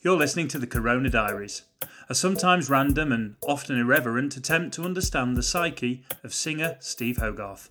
You're listening to the Corona Diaries, a sometimes random and often irreverent attempt to understand the psyche of singer Steve Hogarth.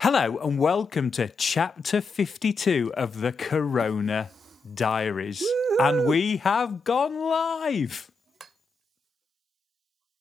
Hello, and welcome to chapter 52 of the Corona Diaries. And we have gone live.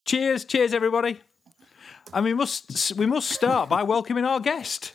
Cheers, cheers, everybody. And we must we must start by welcoming our guest.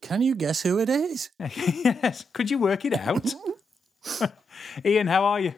Can you guess who it is? yes, could you work it out? Ian, how are you?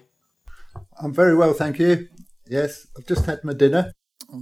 I'm very well, thank you. Yes, I've just had my dinner.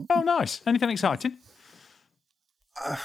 Oh, nice. Anything exciting? I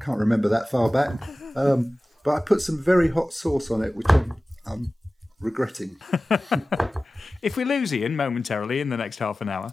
can't remember that far back, um, but I put some very hot sauce on it, which I'm, I'm regretting. If we lose Ian momentarily in the next half an hour,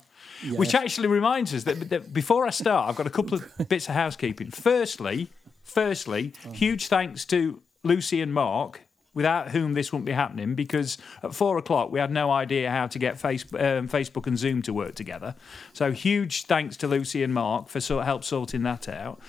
which actually reminds us that, that before I start, I've got a couple of bits of housekeeping. Firstly, firstly, huge thanks to Lucy and Mark, without whom this wouldn't be happening, because at four o'clock we had no idea how to get face, um, Facebook and Zoom to work together. So huge thanks to Lucy and Mark for sort help sorting that out.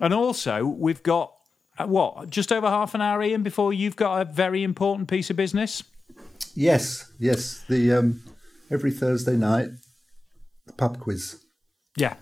And also, we've got uh, what just over half an hour, Ian, before you've got a very important piece of business. Yes, yes, the um, every Thursday night, the pub quiz Yeah.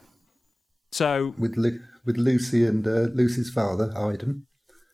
So with Lu- with Lucy and uh, Lucy's father, Iden.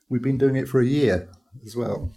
We've been doing it for a year as well.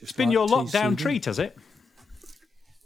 it's been like your lockdown treat, has it?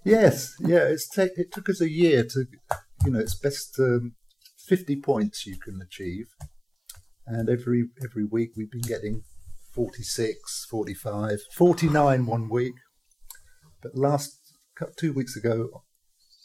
Yes, yeah, it's ta- it took us a year to, you know, it's best um, fifty points you can achieve, and every every week we've been getting 46, 45, 49 one week, but last two weeks ago,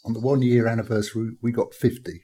on the one year anniversary, we got fifty.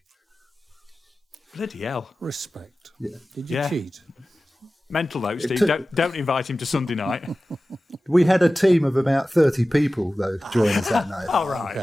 Bloody hell. Respect. Yeah. Did you Yeah. cheat? Mental though, Steve. took- Don't, don't invite him to Sunday night. We had a team of about thirty people though join us that night. All right.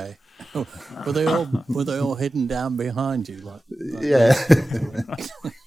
Okay. were they all were they all hidden down behind you? Like Yeah,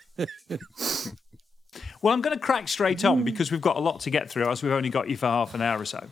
Well, I'm going to crack straight on because we've got a lot to get through, as we've only got you for half an hour or so.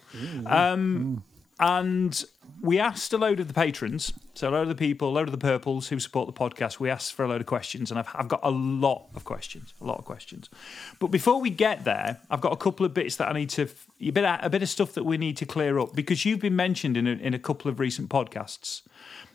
Um, and we asked a load of the patrons, so a load of the people, a load of the purples who support the podcast, we asked for a load of questions, and I've, I've got a lot of questions, a lot of questions. But before we get there, I've got a couple of bits that I need to, a bit, a bit of stuff that we need to clear up because you've been mentioned in a, in a couple of recent podcasts.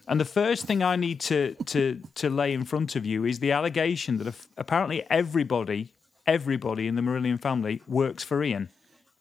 And the first thing I need to, to, to lay in front of you is the allegation that apparently everybody, everybody in the Marillion family works for Ian.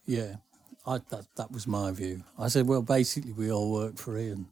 yeah, I, that that was my view. I said, well, basically we all work for Ian,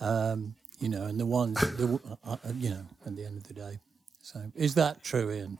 um, you know, and the ones, the, uh, uh, you know, at the end of the day. So is that true, Ian?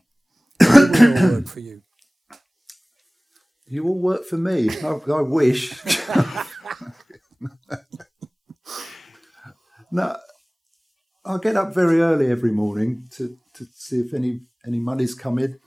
We all work for you? you all work for me. I, I wish. no, I get up very early every morning to, to see if any any money's come in,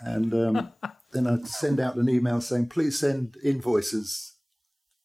and um, then I'd send out an email saying please send invoices.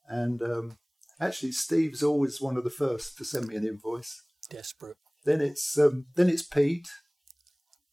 And um, actually, Steve's always one of the first to send me an invoice. Desperate, Then it's um, then it's Pete.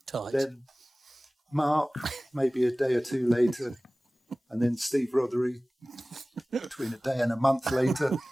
tight. Then Mark, maybe a day or two later, and then Steve Rothery, between a day and a month later.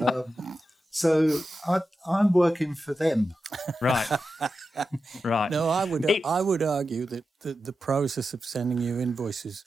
Um, so I, I'm working for them. Right. right. No, I would It- I would argue that the, the process of sending you invoices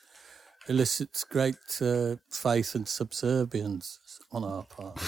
elicits great uh, faith and subservience on our part.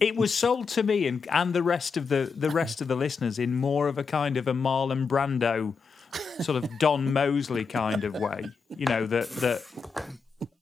It was sold to me and, and the rest of the, the rest of the listeners in more of a kind of a Marlon Brando sort of Don Mosley kind of way. You know, that that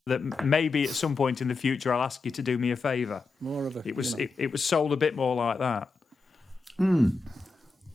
that maybe at some point in the future I'll ask you to do me a favour. More of a It was you know, it, it was sold a bit more like that.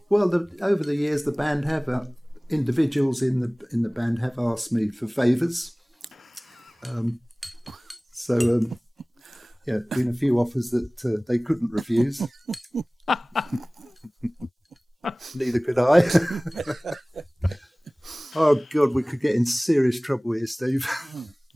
Well, the, over the years, the band have uh, individuals in the in the band have asked me for favours. Um, so um, yeah, been a few offers that uh, they couldn't refuse. Neither could I. oh God, we could get in serious trouble here, Steve.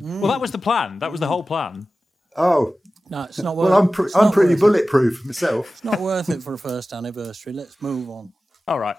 Well, that was the plan. That was the whole plan. Oh, No, it's not worth. well, I'm pre- it's I'm pretty worth it. bulletproof myself. It's not worth it for a first anniversary. Let's move on. All right.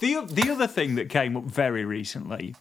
The the other thing that came up very recently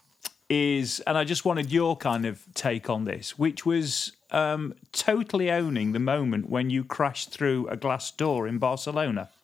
is, and I just wanted your kind of take on this, which was um, totally owning the moment when you crashed through a glass door in Barcelona.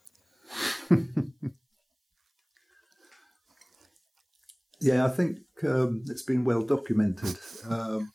Yeah, I think um, it's been well documented. Um, we,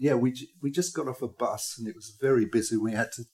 yeah, we we just got off a bus and it was very busy. We had to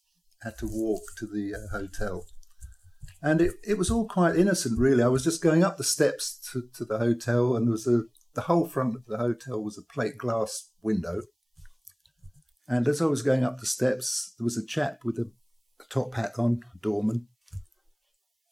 had to walk to the uh, hotel, and it, it was all quite innocent, really. I was just going up the steps to, to the hotel, and there was a the whole front of the hotel was a plate glass window. And as I was going up the steps, there was a chap with a, a top hat on, a doorman,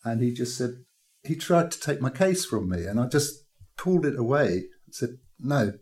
and he just said, he tried to take my case from me, and I just pulled it away and said, no.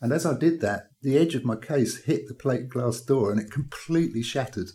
And as I did that, the edge of my case hit the plate glass door and it completely shattered.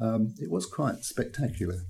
Um, it was quite spectacular.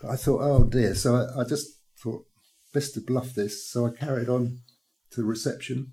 But I thought, oh dear. So I, I just thought, best to bluff this. So I carried on to reception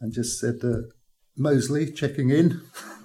and just said, uh, Mosley checking in.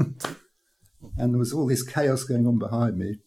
and there was all this chaos going on behind me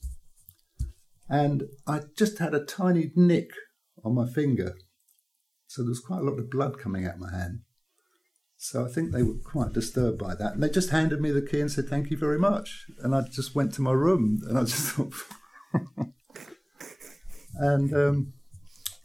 and I just had a tiny nick on my finger. So there was quite a lot of blood coming out of my hand. So I think they were quite disturbed by that. And they just handed me the key and said, Thank you very much. And I just went to my room and I just thought, and um,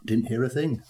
didn't hear a thing.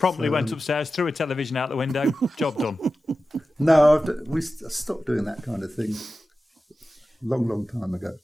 Promptly went upstairs, threw a television out the window, job done. No, I've, we stopped doing that kind of thing long, long time ago.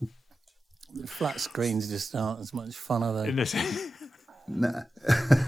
Flat screens just aren't as much fun, are they? In this- Nah,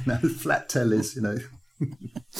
no, flat tellies, you know.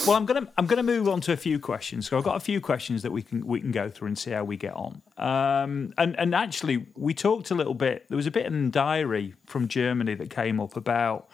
Well, I'm gonna I'm gonna move on to a few questions. So I've got a few questions that we can we can go through and see how we get on. Um, and and actually, we talked a little bit. There was a bit in the diary from Germany that came up about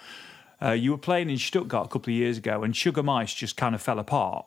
uh, you were playing in Stuttgart a couple of years ago, and Sugar Mice just kind of fell apart.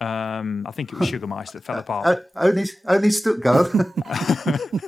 Um, I think it was Sugar Mice that fell apart. O- only, only Stuttgart.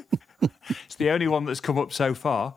It's the only one that's come up so far,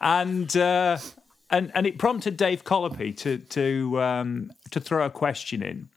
and uh, and and it prompted Dave Colopy to to um, to throw a question in.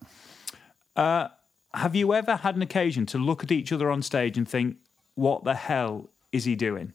Uh, have you ever had an occasion to look at each other on stage and think, "What the hell is he doing?"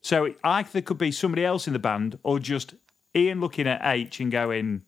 So it either could be somebody else in the band, or just Ian looking at H and going,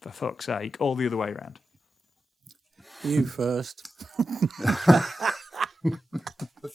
"For fuck's sake!" All the other way around. You first.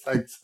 Thanks.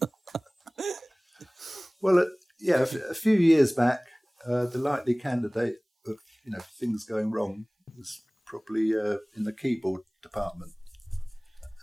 well, uh, yeah, a f- a few years back, uh, the likely candidate of you know things going wrong was probably uh, in the keyboard department,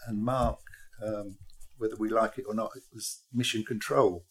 and Mark, um, whether we like it or not, it was mission control.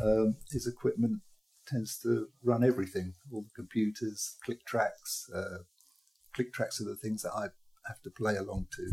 Um, his equipment tends to run everything, all the computers, click tracks. Uh, click tracks are the things that I have to play along to.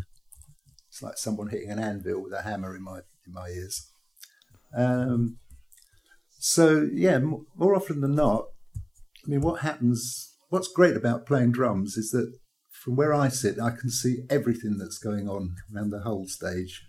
It's like someone hitting an anvil with a hammer in my in my ears. Um, so yeah, more often than not, I mean, what happens? What's great about playing drums is that from where I sit, I can see everything that's going on around the whole stage.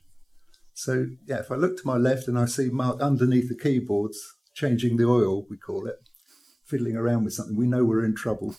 So yeah, if I look to my left and I see Mark underneath the keyboards changing the oil, we call it, fiddling around with something, we know we're in trouble.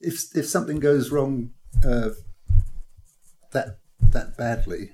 If if something goes wrong uh, that that badly,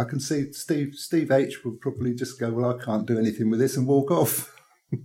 I can see Steve Steve H will probably just go, well, I can't do anything with this and walk off.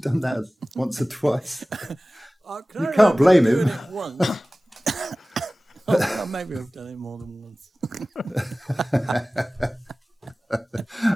Done that once or twice. You can't blame him. Oh, well, maybe I've done it more than once.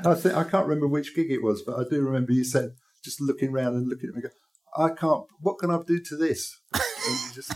I think I can't remember which gig it was, but I do remember you said just looking around and looking at me, go, I can't. What can I do to this? And you just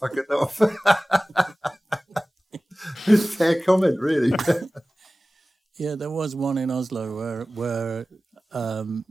buggered off. Fair comment, really. Yeah, there was one in Oslo where where um,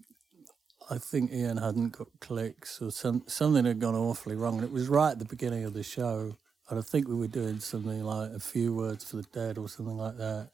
I think Ian hadn't got clicks or some, something had gone awfully wrong, and it was right at the beginning of the show. And I think we were doing something like a few words for the dead or something like that.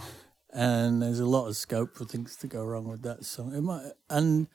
and there's a lot of scope for things to go wrong with that song. It might, and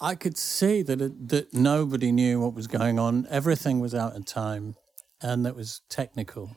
I could see that it, that nobody knew what was going on. Everything was out of time, and it was technical.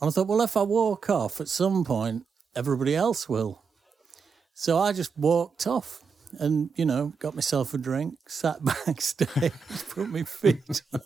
And I thought, well, if I walk off at some point, everybody else will. So I just walked off and, you know, got myself a drink, sat backstage, put my feet up.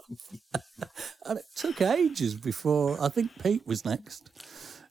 and it took ages before, I think Pete was next.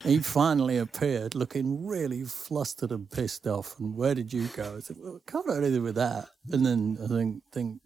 He finally appeared looking really flustered and pissed off. And where did you go? I said, well, I can't do anything with that. And then I think, think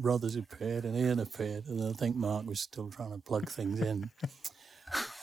Rothers appeared and Ian appeared. And I think Mark was still trying to plug things in.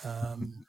Um,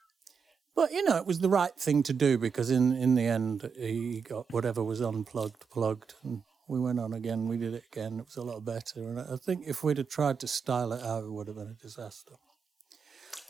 but, you know, it was the right thing to do because in, in the end, he got whatever was unplugged, plugged. And we went on again. We did it again. It was a lot better. And I think if we'd have tried to style it out, it would have been a disaster.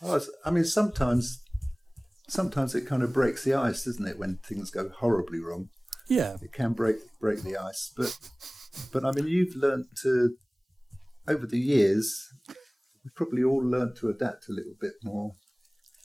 Oh, I mean, sometimes, sometimes it kind of breaks the ice, doesn't it? When things go horribly wrong, Yeah. it can break break the ice. But, but I mean, you've learnt to over the years. We've probably all learnt to adapt a little bit more,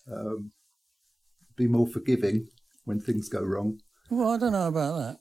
um, be more forgiving when things go wrong. Well, I don't know about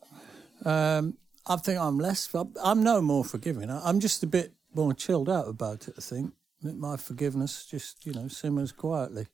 that. Um, I think I'm less. I'm no more forgiving. I- I'm just a bit more chilled out about it. I think my forgiveness just, you know, simmers quietly,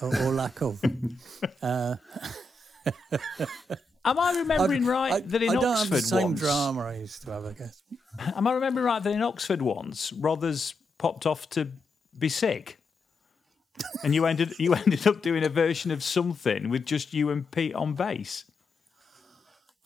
or, or lack of. Uh, Am I remembering right I, that in I don't Oxford have the same once? drama I used to have. I guess. Am I remembering right that in Oxford once, Rothers popped off to be sick, and you ended you ended up doing a version of something with just you and Pete on bass.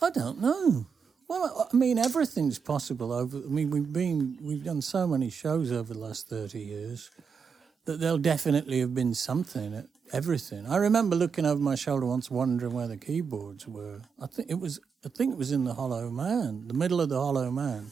I don't know. Well, I mean, everything's possible. Over, I mean, we've been, we've done so many shows over the last thirty years that there'll definitely have been something everything. I remember looking over my shoulder once, wondering where the keyboards were. I think it was, I think it was in the Hollow Man, the middle of the Hollow Man.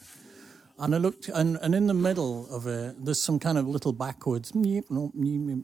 And I looked, and, and in the middle of it, there's some kind of little backwards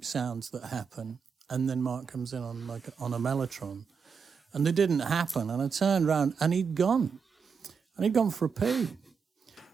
sounds that happen, and then Mark comes in on like on a mellotron and they didn't happen. And I turned around and he'd gone, and he'd gone for a pee,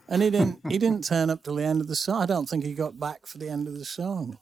and he didn't. he didn't turn up till the end of the song. I don't think he got back for the end of the song.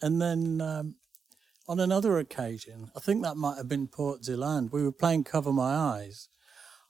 And then um, on another occasion, I think that might have been Port Zélande. We were playing "Cover My Eyes,"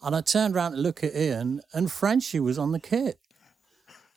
and I turned around to look at Ian, and Frenchie was on the kit,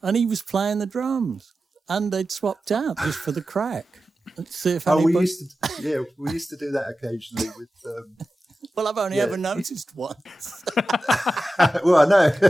and he was playing the drums, and they'd swapped out just for the crack. Let's see if Oh, we used to, yeah, we used to do that occasionally with. Um, Well, I've only Yeah. ever noticed once. well, I know.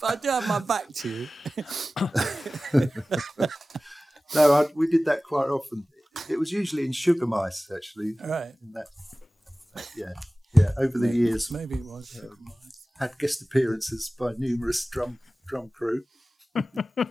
But I do have my back to you. no, I, we did that quite often. It was usually in Sugar Mice, actually. Right. In that, yeah, yeah. Over the years, Maybe it was. had guest appearances by numerous drum drum crew.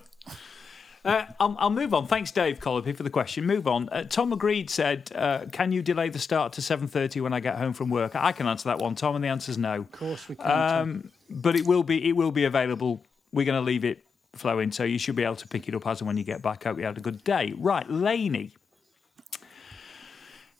Uh, I'll, I'll move on. Thanks, Dave Colopy, for the question. Move on. Uh, Tom Agreed said, uh, "Can you delay the start to seven thirty when I get home from work?" I can answer that one, Tom, and the answer is no. Of course we can. Um, but it will be it will be available. We're going to leave it flowing, so you should be able to pick it up as and when you get back. Hope you had a good day. Right, Laney.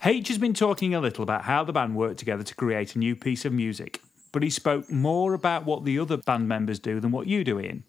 H has been talking a little about how the band worked together to create a new piece of music, but he spoke more about what the other band members do than what you do, Ian.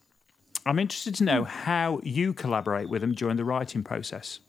I'm interested to know how you collaborate with them during the writing process.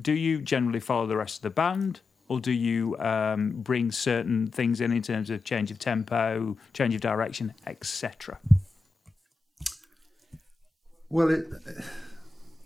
Do you generally follow the rest of the band, or do you um, bring certain things in in terms of change of tempo, change of direction, etc.? Well, it,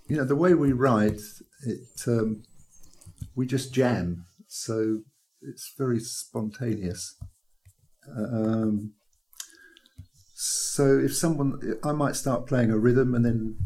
you know, the way we write, it um, we just jam, so it's very spontaneous. Um, so if someone, I might start playing a rhythm, and then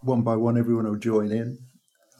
one by one, everyone will join in.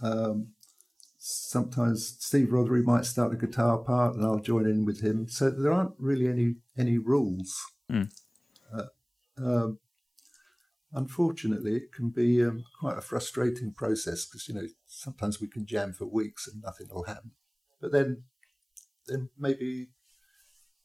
Um, sometimes Steve Rothery might start a guitar part, and I'll join in with him. So there aren't really any any rules. Uh, um, unfortunately, it can be um, quite a frustrating process because you know sometimes we can jam for weeks and nothing will happen. But then, then maybe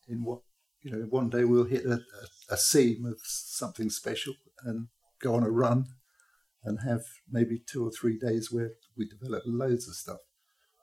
in what you know, one day we'll hit a, a, seam of something special and go on a run, and have maybe two or three days where we develop loads of stuff.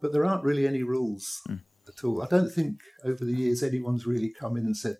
But there aren't really any rules at all. I don't think over the years anyone's really come in and said,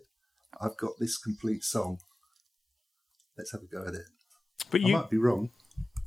"I've got this complete song. Let's have a go at it." But I you might be wrong.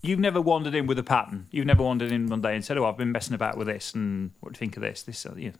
you've never wandered in with a pattern. You've never wandered in one day and said, "Oh, I've been messing about with this, and what do you think of this? This, uh, yeah,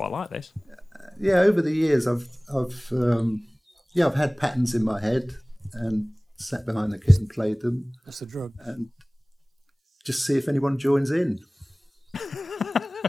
quite, quite like this." yeah, over the years, I've, I've, um, yeah, I've had patterns in my head and sat behind the kit and played them, That's a drug. and just see if anyone joins in.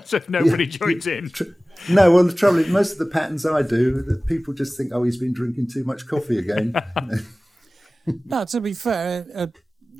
so if nobody joins in. No, well, the trouble is, most of the patterns I do, that people just think, oh, he's been drinking too much coffee again. No, to be fair, uh,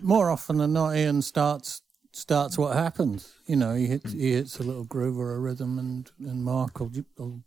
more often than not, Ian starts starts what happens. You know, he hits he hits a little groove or a rhythm, and and Mark will will,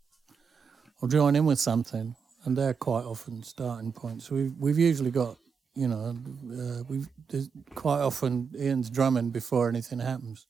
will join in with something, and they're quite often starting points. We've we've usually got. You know, uh, we there's quite often Ian's drumming before anything happens.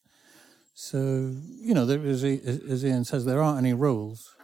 So you know, there, as, he, as Ian says, there aren't any rules,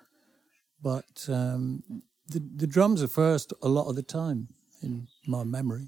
but um, the the drums are first a lot of the time in my memory.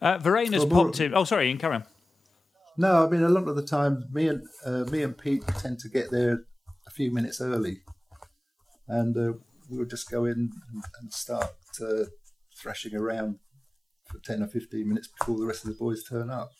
Uh, Verena's Well, popped in. Oh, sorry, Ian, carry on. no, I mean, a lot of the time, me and uh, me and Pete tend to get there a few minutes early, and uh, we'll just go in and, and start uh, thrashing around for ten or fifteen minutes before the rest of the boys turn up.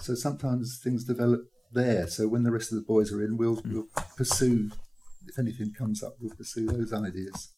So sometimes things develop there. So when the rest of the boys are in, we'll we'll pursue. If anything comes up, we'll pursue those ideas.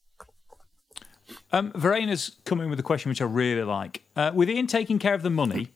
Um, Verena's coming with a question which I really like. Uh, with Ian taking care of the money,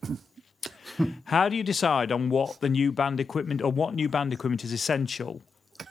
how do you decide on what the new band equipment or what new band equipment is essential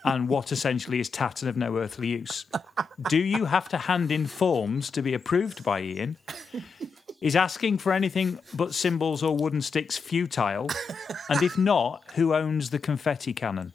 and what essentially is tat and of no earthly use? Do you have to hand in forms to be approved by Ian? Is asking for anything but cymbals or wooden sticks futile? And if not, who owns the confetti cannon?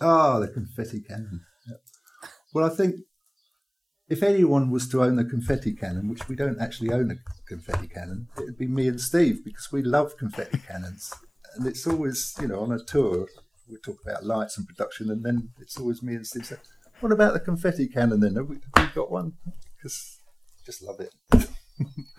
Ah, the confetti cannon. Well, I think if anyone was to own a confetti cannon, which we don't actually own a confetti cannon, it would be me and Steve because we love confetti cannons. And it's always, you know, on a tour, we talk about lights and production, and then it's always me and Steve say, What about the confetti cannon then? Have we, have we got one? Because just love it.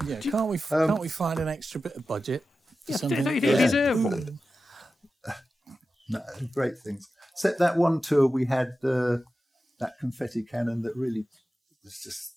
Yeah, can't we Um, can't we find an extra bit of budget? Yeah, something? don't you think you Yeah. deserve one? No, great things. Except that one tour we had uh, that confetti cannon that really was just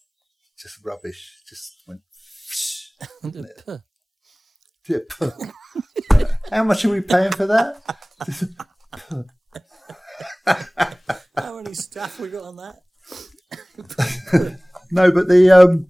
just rubbish. Just went. Puh. How much are we paying for that? How many staff we got on that? No, but the um,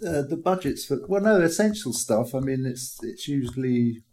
the, the budgets for well, no essential stuff. I mean, it's it's usually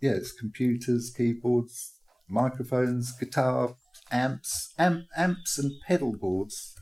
yeah, it's computers, keyboards, microphones, guitar, amps, amp, amps, and pedal boards.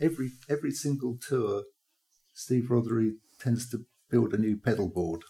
Every every single tour, Steve Rothery tends to build a new pedal board.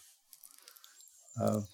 Um,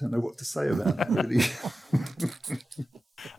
don't know what to say about that really.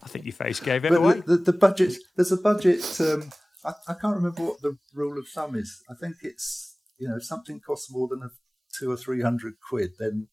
I think your face gave it But away. the, the, the budget, there's a budget. Um, I, I can't remember what the rule of thumb is. I think it's you know if something costs more than a two or three hundred quid, then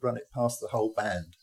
run it past the whole band.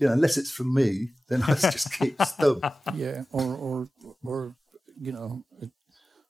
You know, unless it's from me, then I just keep stum. Yeah, or or or you know,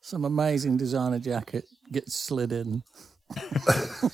some amazing designer jacket gets slid in.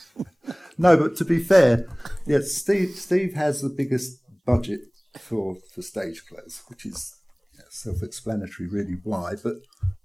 No, but to be fair, yeah, Steve Steve has the biggest budget for for stage clothes, which is know, self-explanatory, really why. But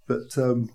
but um,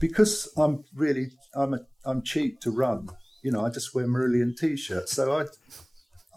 because I'm really I'm a, I'm cheap to run, you know, I just wear Marillion t-shirts, so I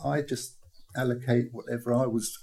I just allocate whatever I was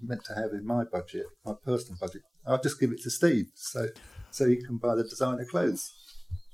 meant to have in my budget, my personal budget. I'll just give it to Steve, so so he can buy the designer clothes.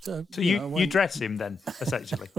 So, So you, know, you dress him then, essentially.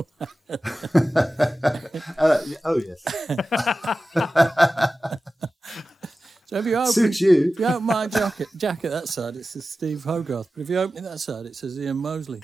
Uh, oh yes, so if you open, suits you. if you open my jacket, jacket that side, it says Steve Hogarth. But if you open it that side, it says Ian Mosley.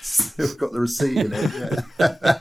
Still got the receipt in it. Yeah.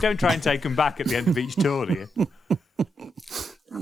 Don't try and take them back at the end of each tour, do you?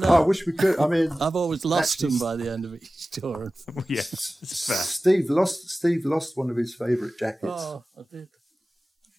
Oh, I wish we could. I mean, I've always lost them by the end of each tour. yeah. Steve lost. Steve lost one of his favourite jackets. Oh, I did.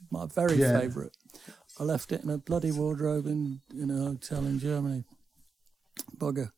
My very Yeah. favourite. I left it in a bloody wardrobe in, in a hotel in Germany. Bugger.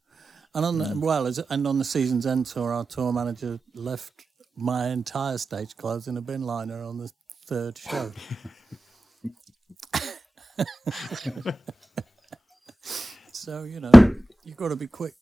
And on the, mm. well, as, and on the season's end tour, our tour manager left my entire stage clothes in a bin liner on the third show. so you know, you've got to be quick.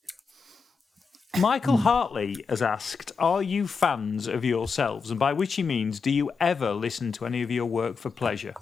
Michael Hartley has asked, Are you fans of yourselves? And by which he means, do you ever listen to any of your work for pleasure?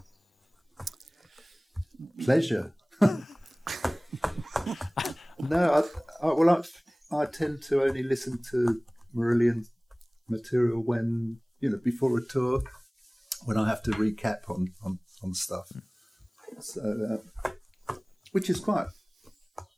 Pleasure. no, I, I, well, I, I tend to only listen to Marillion material when you know before a tour, when I have to recap on on, on stuff. So, uh, which is quite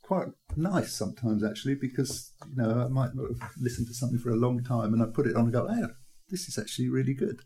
quite nice sometimes actually, because you know I might not have listened to something for a long time, and I put it on and go, "Oh, this is actually really good,"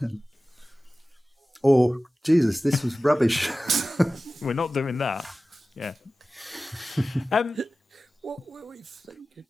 or "Jesus, this was rubbish." We're not doing that. Yeah. um, What were we thinking?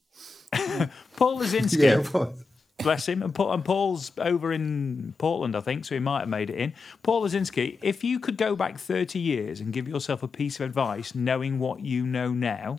Paul Lazinski, yeah, right. Bless him, and, Paul, and Paul's over in Portland, I think, so he might have made it in. Paul Lazinski, if you could go back 30 years and give yourself a piece of advice, knowing what you know now,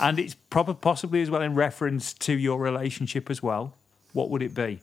and it's probably possibly as well in reference to your relationship as well, what would it be?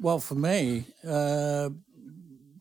Well, for me, uh,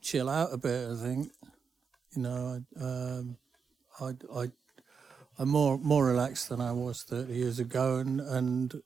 chill out a bit. I think, you know, um, I, I, I'm more more relaxed than I was 30 years ago, and and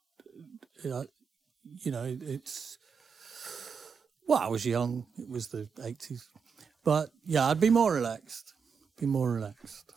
you know, it's well, I was young. It was the 80s, but yeah, I'd be more relaxed. Be more relaxed.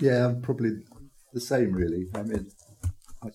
Yeah, I'm probably the same, really. I mean, I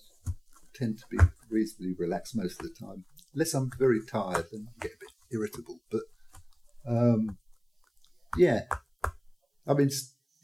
tend to be reasonably relaxed most of the time, unless I'm very tired, and get a bit irritable. But um, yeah, I mean,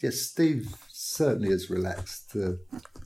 yes, Steve certainly has relaxed uh,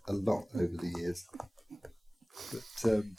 a lot over the years. But um,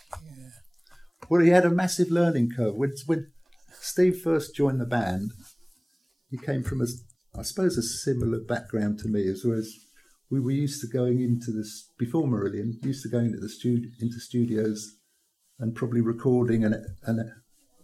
well, he had a massive learning curve when when Steve first joined the band. He came from a, I suppose, a similar background to me as well as we were used to going into this before Marillion, used to going into the studio, into studios and probably recording an, an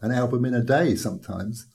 an album in a day sometimes,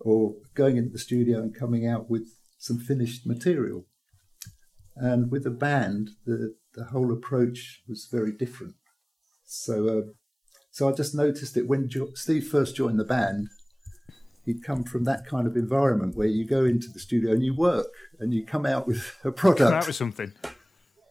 or going into the studio and coming out with some finished material. And with a band, the the whole approach was very different. So, uh, so I just noticed it when jo- Steve first joined the band. He'd come from that kind of environment where you go into the studio and you work and you come out with a product. Come out with something.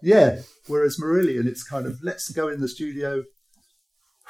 Yeah. Whereas Marillion, it's kind of let's go in the studio.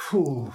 Whew.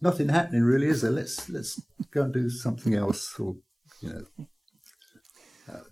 Nothing happening really, is there? Let's let's go and do something else, or you know,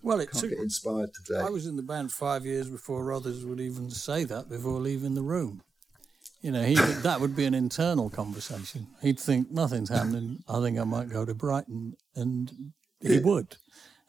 Well, it can't took get inspired today. I was in the band five years before Rothers would even say that before leaving the room. You know, he that would be an internal conversation. He'd think nothing's happening. I think I might go to Brighton, and he Yeah. would,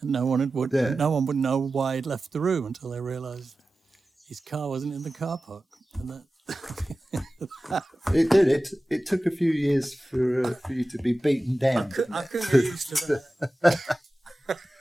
and no one would. Yeah. No one would know why he'd left the room until they realised his car wasn't in the car park, and that. It did. It it took a few years for uh, for you to be beaten down. I couldn't get used to that.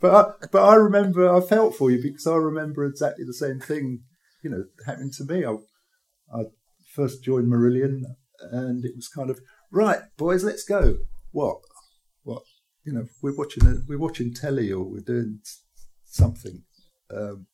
But I, but I remember I felt for you because I remember exactly the same thing, you know, happening to me. I, I first joined Marillion, and it was kind of right, boys, let's go. What, what? You know, we're watching a, we're watching telly or we're doing something. Um,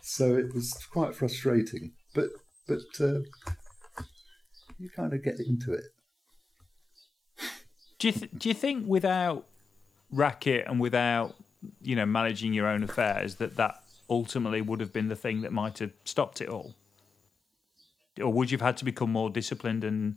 so it was quite frustrating, but but uh, you kind of get into it. Do you, th- do you think without racket and without you know managing your own affairs that that ultimately would have been the thing that might have stopped it all, or would you have had to become more disciplined and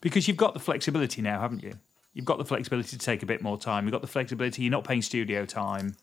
because you've got the flexibility now, haven't you? You've got the flexibility to take a bit more time. You've got the flexibility. You're not paying studio time.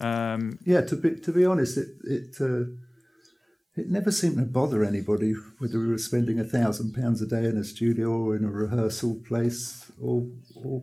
Um, Yeah, to be to be honest, it it uh, it never seemed to bother anybody whether we were spending a thousand pounds a day in a studio or in a rehearsal place, or or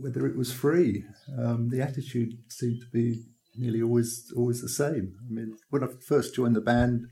whether it was free. Um, the attitude seemed to be nearly always always the same. I mean, when I first joined the band,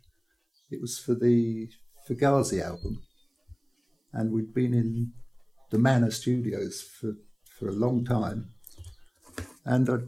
it was for the Fugazi album, and we'd been in the Manor Studios for for a long time, and I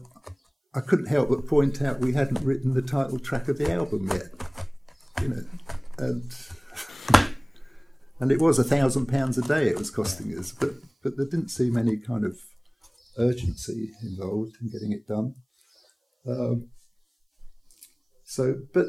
I couldn't help but point out we hadn't written the title track of the album yet, you know, and and it was a thousand pounds a day it was costing us, but but there didn't seem any kind of urgency involved in getting it done. Um, so, but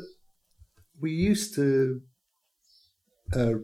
we used to uh,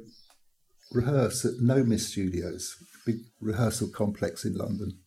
rehearse at Nomis Studios, big rehearsal complex in London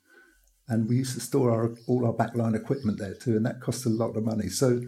and we used to store our, all our backline equipment there too, and that cost a lot of money. So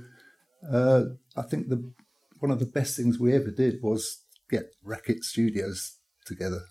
uh, I think the one of the best things we ever did was get Racket Studios together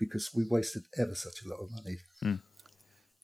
because we wasted ever such a lot of money.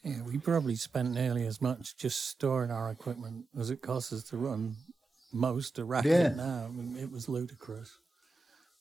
Yeah, we probably spent nearly as much just storing our equipment as it costs us to run most a racket Yeah. now. I mean, it was ludicrous.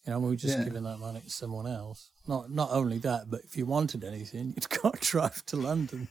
You know, we were just Yeah. giving that money to someone else. Not not only that, but if you wanted anything, you'd got to drive to London.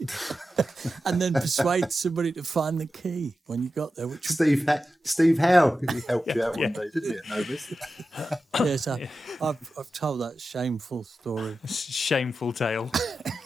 and then persuade somebody to find the key when you got there, which Steve ha- Steve Howe he helped you out one day, didn't he? At Novus? yes, I, I've I've told that shameful story. Shameful tale.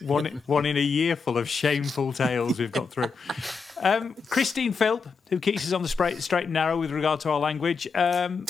one, one in a year full of shameful tales we've got through. Um, Christine Philp, who keeps us on the straight, straight and narrow with regard to our language. Um,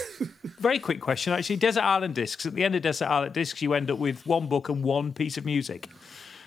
very quick question, actually. Desert Island Discs. At the end of Desert Island Discs, you end up with one book and one piece of music.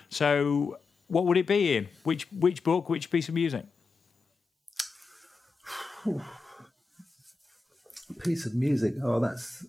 So, what would it be in? Which which book? Which piece of music? piece of music. Oh, that's.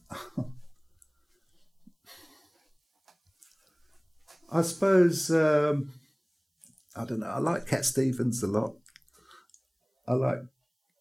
I suppose um, I don't know. I like Cat Stevens a lot. I like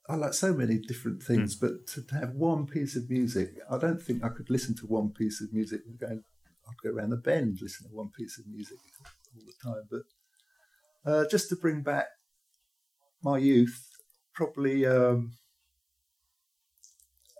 I like so many different things, but to have one piece of music, I don't think I could listen to one piece of music. I'd go around the bend listening to one piece of music all the time. But uh, just to bring back my youth, probably. Um,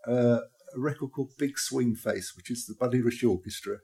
uh, a record called Big Swing Face, which is the Buddy Rich Orchestra,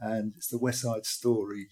and it's the West Side Story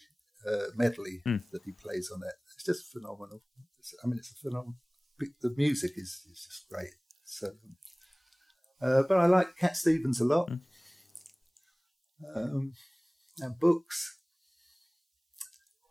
uh, medley that he plays on it. It's just phenomenal. It's, I mean, it's a phenomenal. The music is, is just great. So, uh, but I like Cat Stevens a lot, um, and books.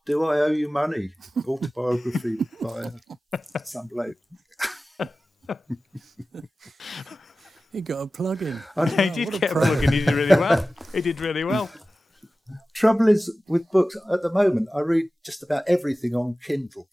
Do I owe you money? Autobiography by uh, some bloke. He got a plug in. I He did get a plug and he did really well. He did really well. trouble is with books at the moment i read just about everything on kindle.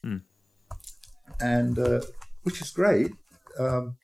And uh, which is great um,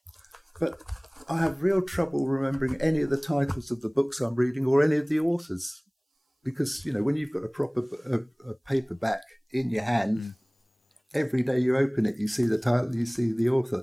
but i have real trouble remembering any of the titles of the books i'm reading or any of the authors. Because you know when you've got a proper a, a paperback in your hand every day you open it you see the title you see the author.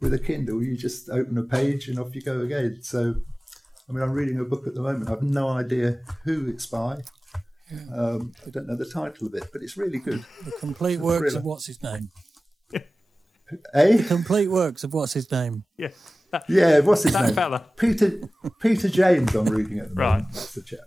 With a kindle you just open a page and off you go again. So I mean, I'm reading a book at the moment. I've no idea who it's by. Um, I don't know the title of it, but it's really good. The complete works thriller. of what's his name. Eh? Complete works of what's his name. Yeah. That, Yeah, what's his that name? fella. Peter Peter James. I'm reading at the moment. Right. That's the chap.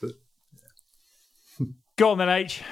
But Go on then, H.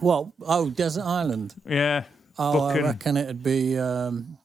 Well, oh, Desert Island. Yeah. Oh, Book I reckon it'd be, um,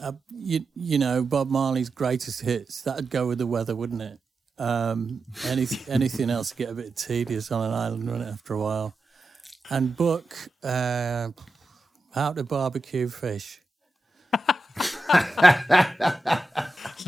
uh, you, you know, Bob Marley's greatest hits. That'd go with the weather, wouldn't it? Um, any, anything else get a bit tedious on an island, wouldn't after a while? And book, uh, How to Barbecue Fish. It's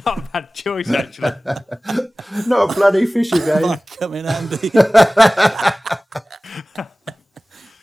not a bad choice, actually. not a bloody fish again. Might come in handy.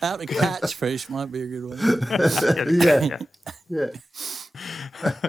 How to catch fish might be a good one. yeah. yeah,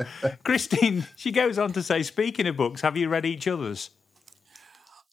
yeah. Christine, she goes on to say, speaking of books, have you read each other's?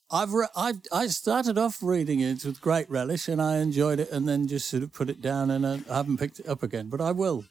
I've re- I I started off reading it with great relish and I enjoyed it, and then just sort of put it down, and I haven't picked it up again. But I will.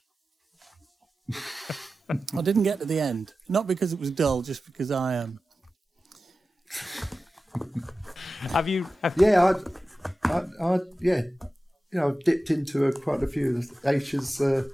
I didn't get to the end, not because it was dull, just because I am. Have you? Have, Yeah, I, I, I, yeah. You know, I've dipped into a, quite a few of H's uh,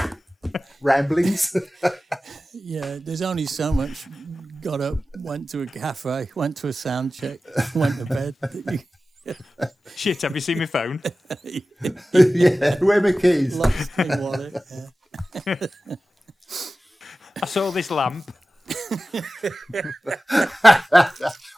ramblings. Yeah, there's only so much. Got up, went to a cafe, went to a sound check, went to bed. shit, have you seen my phone? yeah, where are my keys? Lost my wallet. Yeah. I saw this lamp.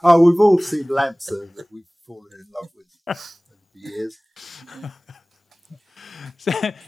Oh, we've all seen lamps uh, that we've fallen in love with over the years.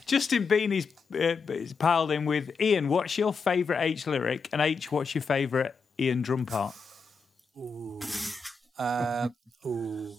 Justin Beanie's uh, is piled in with Ian. What's your favourite H lyric? And H, what's your favourite Ian drum part? Uh, ooh.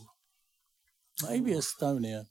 Maybe Estonia.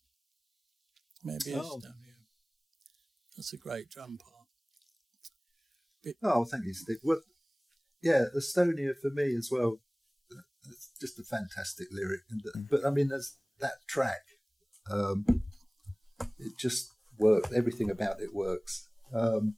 Maybe Oh. Estonia. That's a great drum part. Oh, thank you, Steve. Well, yeah, Estonia for me as well. It's just a fantastic lyric, but I mean, there's that track. Um, it just works. Everything about it works. Um,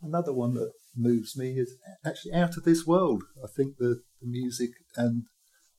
another one that moves me is actually out of this world. I think the, the music and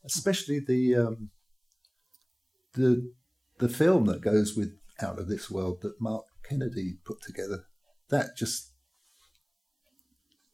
especially the um, the the film that goes with out of this world that Mark Kennedy put together. that just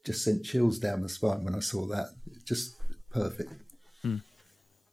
just sent chills down the spine when I saw that. Just perfect.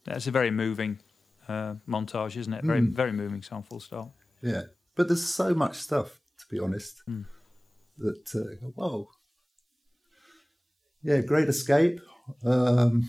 That's a very moving uh, montage, isn't it? Very, very moving song. Full stop. Yeah, but there's so much stuff to be honest that uh, whoa. Yeah, Great Escape, um,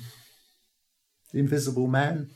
Invisible Man.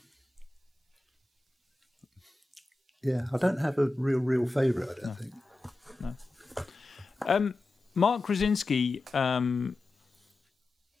Yeah, I don't have a real, real favourite. I don't think. Um, Mark Krasinski, um,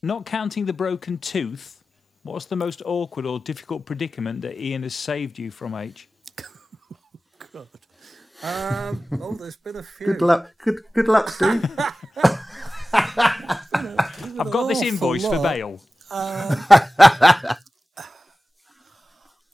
not counting the broken tooth, what's the most awkward or difficult predicament that Ian has saved you from, H? oh, God. Um, oh, there's been a few. Good luck. Good good luck, Steve. I've got this invoice for lot. bail.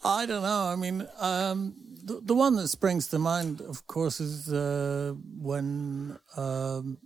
I don't know. I mean, um, the, the one that springs to mind, of course, is uh, when um,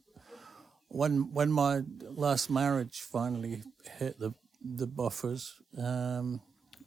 when when my last marriage finally hit the the buffers. Um,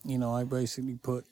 you know, I basically put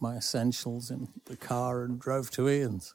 my essentials in the car and drove to Ian's,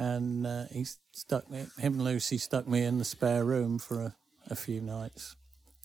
and uh, he stuck me. Him and Lucy stuck me in the spare room for a, a few nights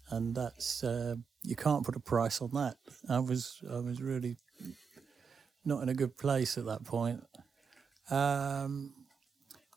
and that's uh, you can't put a price on that. I was I was really not in a good place at that point. Um,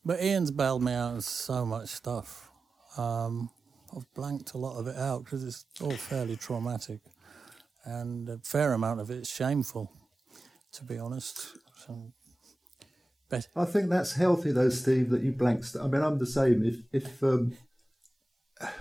but Ian's bailed me out of so much stuff. Um, I've blanked a lot of it out because it's all fairly traumatic, and a fair amount of it's shameful, to be honest. So, but I think that's healthy though, Steve. That you blank. St- I mean, I'm the same. If if um,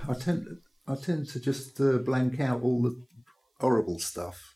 I tend I tend to just uh, blank out all the horrible stuff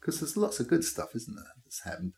because there's lots of good stuff, isn't there? That's happened,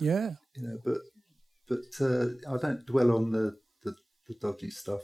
yeah, you know. But but uh, I don't dwell on the, the the dodgy stuff.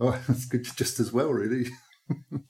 Oh, that's good, just as well, really.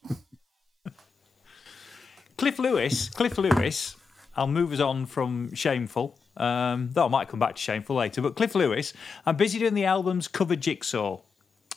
Cliff Lewis, Cliff Lewis. I'll move us on from Shameful. Um, though I might come back to Shameful later. But Cliff Lewis, I'm busy doing the album's cover jigsaw.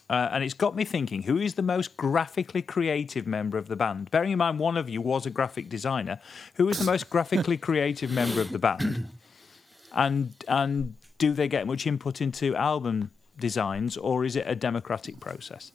Uh, and it's got me thinking who is the most graphically creative member of the band? Bearing in mind one of you was a graphic designer, who is the most graphically creative member of the band? And and do they get much input into album designs or is it a democratic process?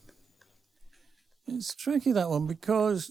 It's tricky that one because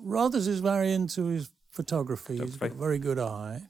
Rothers is very into his photography. He's got a very good eye.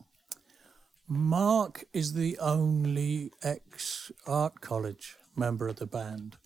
Mark is the only ex art college member of the band.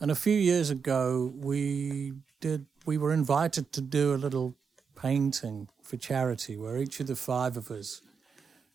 And a few years ago we did we were invited to do a little painting for charity where each of the five of us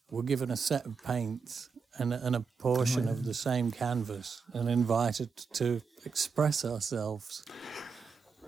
were given a set of paints and, a- and a portion of the same canvas and invited to express ourselves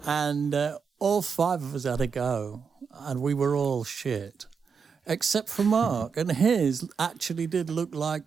and uh, all five of us had a go, and we were all shit, except for Mark, and his actually did look like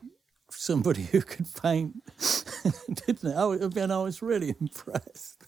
somebody who could paint, didn't it? I was, I mean, I was really impressed.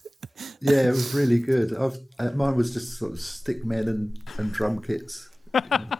yeah, it was really good. I've, uh, mine was just sort of stick men and, and drum kits. Uh,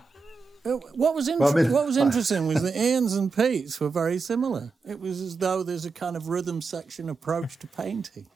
What was inter- Well, I mean- what was interesting was that Ian's and Pete's were very similar. It was as though there's a kind of rhythm section approach to painting.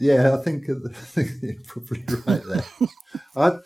Yeah, I think, I think you're probably right there. I,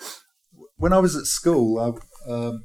when I was at school, I, um,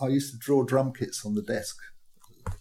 I used to draw drum kits on the desk.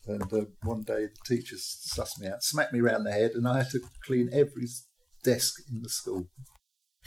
And uh, one day the teachers sussed me out, smacked me round the head, and I had to clean every desk in the school.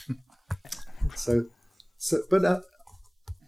so, so, but uh,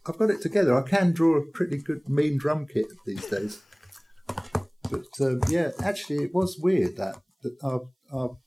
I've got it together. I can draw a pretty good mean drum kit these days. But um, yeah, actually, it was weird that that our, our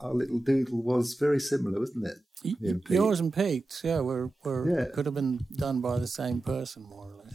our little doodle was very similar, wasn't it? And. Yours and Pete's, yeah, were, were Yeah. could have been done by the same person, more or less.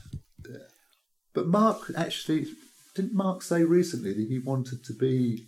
But Mark actually didn't Mark say recently that he wanted to be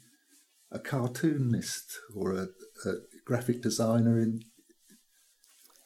a cartoonist or a, a graphic designer in.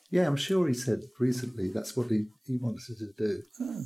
Yeah, I'm sure he said recently that's what he, he wanted to do. Hmm.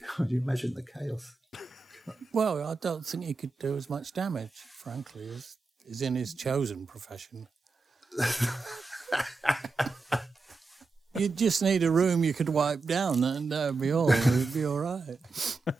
Can you imagine the chaos? Well, I don't think he could do as much damage, frankly, as is in his chosen profession. You just need a room you could wipe down, and that'd be all. It'd be all right.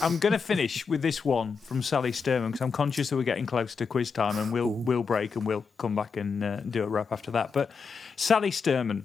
I'm going to finish with this one from Sally Sturman because I'm conscious that we're getting close to quiz time and we'll we'll break and we'll come back and uh, do a wrap after that. But Sally Sturman,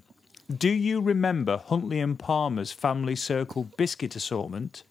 do you remember Huntley and Palmer's family circle biscuit assortment?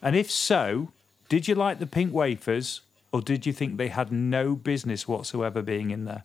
And if so, did you like the pink wafers or did you think they had no business whatsoever being in there?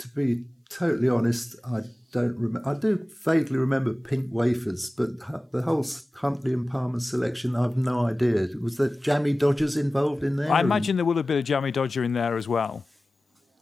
To be totally honest, I don't remember. I do vaguely remember pink wafers, but the whole Huntley and Palmer selection, I've no idea. Was there jammy Dodgers involved in there? I And- imagine there will have been a Jammy Dodger in there as well.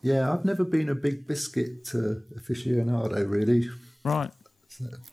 Yeah, I've never been a big biscuit uh, aficionado, really. Right.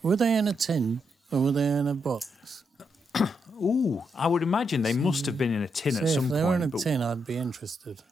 Were they in a tin or were they in a box? Ooh, I would imagine they must have been in a tin See, at some if they point. were in a but- tin, I'd be interested.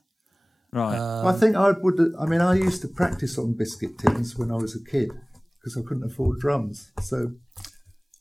Right. I think I would. I mean, I used to practice on biscuit tins when I was a kid because I couldn't afford drums. So,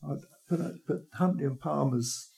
I, but, I, but Huntley and Palmer's,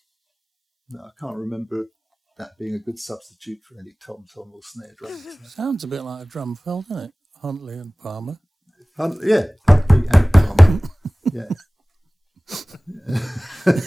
no, I can't remember that being a good substitute for any tom tom or snare drum. Sounds a bit like a drum fill, doesn't it? Huntley and Palmer. Hunt, yeah, Huntley and Palmer. yeah.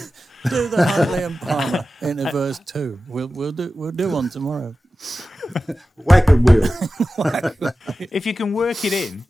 Do the Huntley and Palmer in a verse two. We'll we'll do we'll do one tomorrow. Wagon wheel. if you can work it in,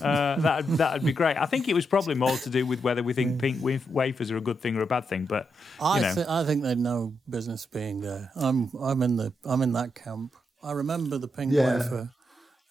uh, that that'd be great. I think it was probably more to do with whether we think pink waf- wafers are a good thing or a bad thing. But you I know, thi- I think they'd no business being there. I'm I'm in the I'm in that camp. I remember the pink Yeah. wafer,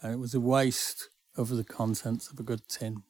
and it was a waste of the contents of a good tin.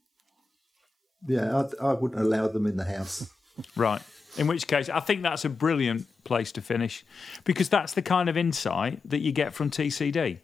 Yeah, I, I wouldn't allow them in the house. right. In which case, I think that's a brilliant place to finish because that's the kind of insight that you get from TCD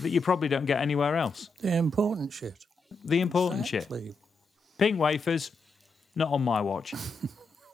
that you probably don't get anywhere else. The important shit. The important shit. Pink wafers, not on my watch.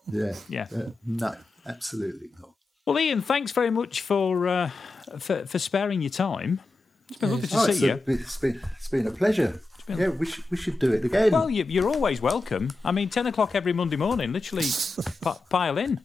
Yeah. Yeah. Uh, no, absolutely not. Well, Ian, thanks very much for uh, for, for sparing your time. It's been lovely to Oh, see it's, you. a, it's been it's been a pleasure. Yeah, we should we should do it again. Well, you, you're always welcome. I mean, 10 o'clock every Monday morning, literally p- pile in.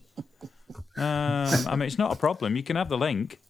Um, I mean, it's not a problem. You can have the link.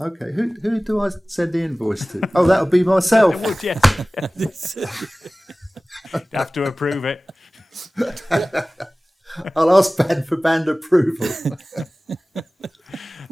Okay, who who do I send the invoice to? Oh, that'll be myself. Would you? have to approve it. I'll ask band for band approval.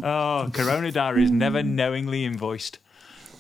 Oh, Corona Diary is never knowingly invoiced.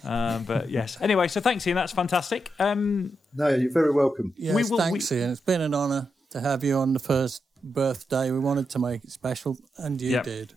Um, but yes. Anyway, so thanks, Ian. That's fantastic. Um, No, you're very welcome. Yes, We will- thanks, Ian. It's been an honour to have you on the first birthday. We wanted to make it special, and you Yep. did.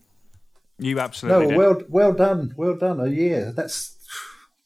you No, absolutely did. well well done, well done. A year. That's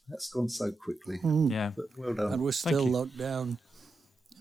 that's gone so quickly. yeah. But well And we're still you. locked down.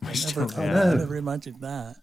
I still- never, I yeah. never imagined that.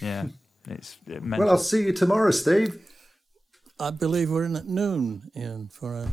Yeah. It's it Well, I'll see you tomorrow, Steve. I believe we're in at noon, Ian, for a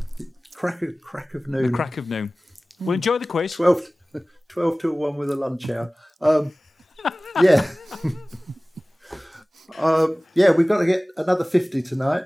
Crack of crack of the crack of noon. Well, enjoy the quiz. 12, 12 till one with a lunch hour. Um, yeah. um, yeah, we've got to get another 50 tonight.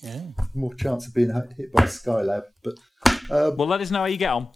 yeah. More chance of being hit by Skylab. But Well, let us know how you get on.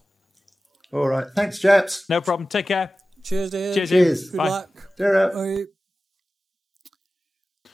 all right. Thanks, chaps. No problem. Take care. Cheers, Ian. Cheers. Cheers. Good Bye. luck. They're out.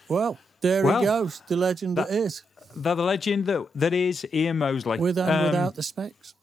Well, there Well, he goes, the legend that that- is, The, the legend that, that is Ian Mosley. with and Um, without the specs.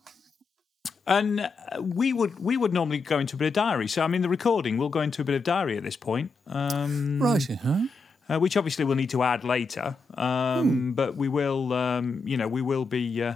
And uh, we would we would normally go into a bit of diary. So I mean, the recording will go into a bit of diary at this point, um, Right, huh? uh, which obviously we'll need to add later. Um, But we will, um, you know, we will be. Uh,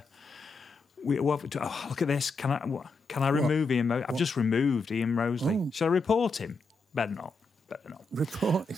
we, what, oh, look at this! Can I what, can I remove Ian? Mo- I've just removed Ian Mosley. Shall I report him? Better not. Better not. Report. Him.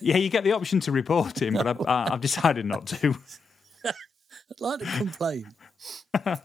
Yeah, you get the option to report him, but I've, uh, I've decided not to. I'd like to complain.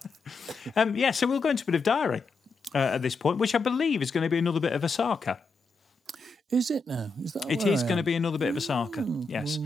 Um, yeah, so we'll go into a bit of diary uh, at this point, which I believe is going to be another bit of Osaka. Is it now? Is that It is going to be another bit of Osaka. Yes.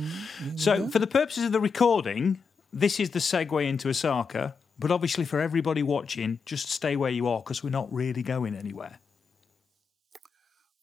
So, for the purposes of the recording, this is the segue into Osaka. But obviously, for everybody watching, just stay where you are because we're not really going anywhere.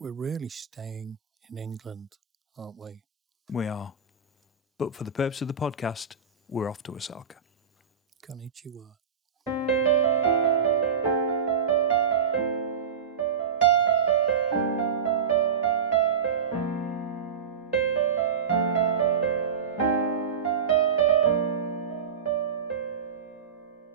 We're really staying in England, aren't we? We are. But for the purpose of the podcast, we're off to Osaka. Konnichiwa.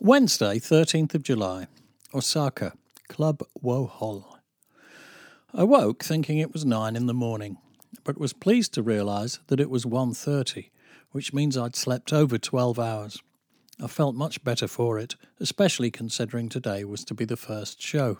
Wednesday, 13th of July, Osaka, Club Wohol. I woke thinking it was 9 in the morning, but was pleased to realise that it was 1.30, which means I'd slept over 12 hours. I felt much better for it, especially considering today was to be the first show.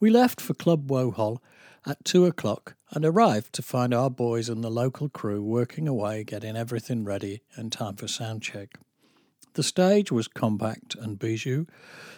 We left for Club Wohol at 2 o'clock and arrived to find our boys and the local crew working away getting everything ready in time for sound check. The stage was compact and bijou,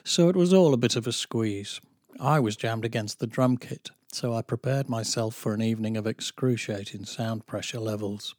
so it was all a bit of a squeeze. I was jammed against the drum kit, so I prepared myself for an evening of excruciating sound pressure levels.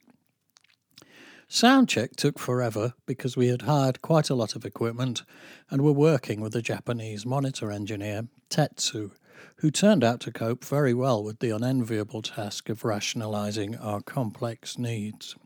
Sound check took forever because we had hired quite a lot of equipment and were working with a Japanese monitor engineer, Tetsu, who turned out to cope very well with the unenviable task of rationalizing our complex needs.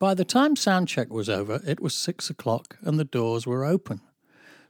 By the time soundcheck was over, it was six o'clock and the doors were open.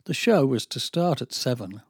The show was to start at seven.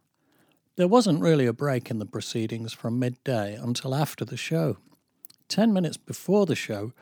There wasn't really a break in the proceedings from midday until after the show. Ten minutes before the show,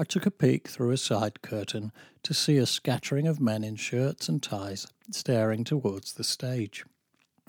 I took a peek through a side curtain to see a scattering of men in shirts and ties staring towards the stage.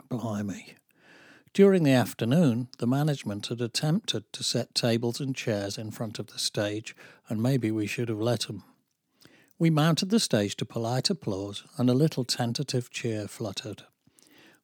Blimey. During the afternoon, the management had attempted to set tables and chairs in front of the stage, and maybe we should have let them. We mounted the stage to polite applause, and a little tentative cheer fluttered.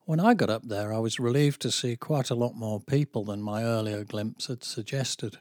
When I got up there, I was relieved to see quite a lot more people than my earlier glimpse had suggested.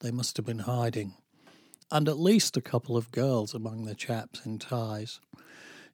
They must have been hiding. And at least a couple of girls among the chaps in ties.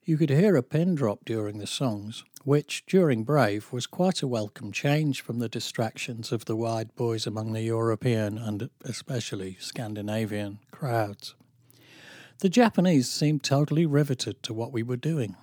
You could hear a pin drop during the songs, which, during Brave, was quite a welcome change from the distractions of the wide boys among the European and especially Scandinavian crowds. The Japanese seemed totally riveted to what we were doing.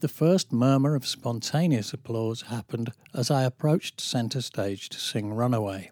The first murmur of spontaneous applause happened as I approached centre stage to sing Runaway.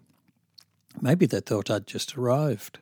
Maybe they thought I'd just arrived.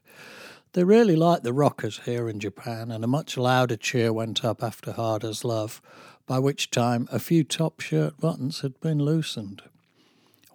They really like the rockers here in Japan, and a much louder cheer went up after Hard as Love, by which time a few top shirt buttons had been loosened.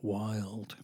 Wild.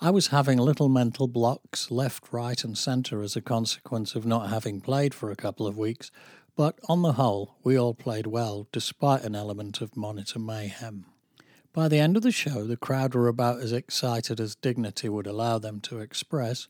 I was having little mental blocks left, right, and centre as a consequence of not having played for a couple of weeks, but on the whole, we all played well, despite an element of monitor mayhem. By the end of the show, the crowd were about as excited as dignity would allow them to express,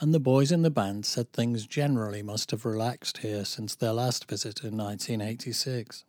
and the boys in the band said things generally must have relaxed here since their last visit in 1986.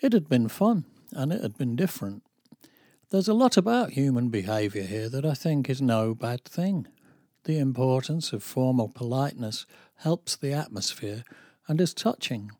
It had been fun, and it had been different. There's a lot about human behaviour here that I think is no bad thing. The importance of formal politeness helps the atmosphere and is touching.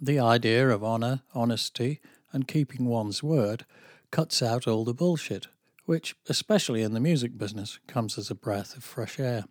The idea of honour, honesty, and keeping one's word cuts out all the bullshit which, especially in the music business, comes as a breath of fresh air.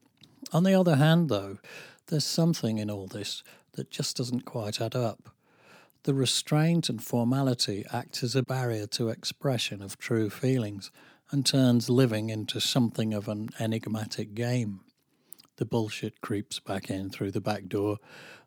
On the other hand, though, there's something in all this that just doesn't quite add up. The restraint and formality act as a barrier to expression of true feelings and turns living into something of an enigmatic game. The bullshit creeps back in through the back door,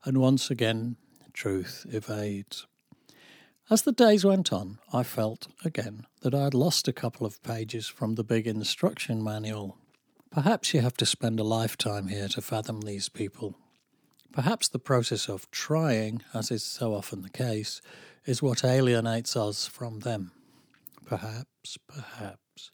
and once again, truth evades. As the days went on, I felt, again, that I had lost a couple of pages from the big instruction manual. Perhaps you have to spend a lifetime here to fathom these people. Perhaps the process of trying, as is so often the case, is what alienates us from them. Perhaps, perhaps.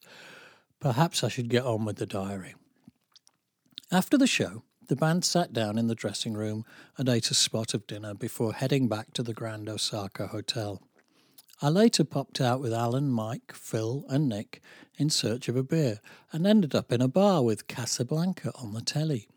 Perhaps I should get on with the diary. After the show, the band sat down in the dressing room and ate a spot of dinner before heading back to the Grand Osaka Hotel. I later popped out with Alan, Mike, Phil, and Nick in search of a beer and ended up in a bar with Casablanca on the telly.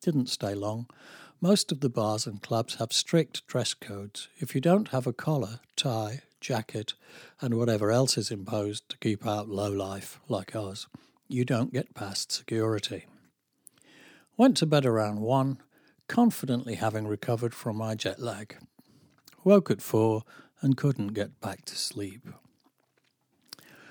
Didn't stay long. Most of the bars and clubs have strict dress codes. If you don't have a collar, tie, jacket, and whatever else is imposed to keep out low life like us, you don't get past security. Went to bed around one, confidently having recovered from my jet lag. Woke at four and couldn't get back to sleep.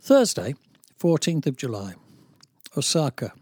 Thursday, 14th of July, Osaka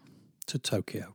to Tokyo.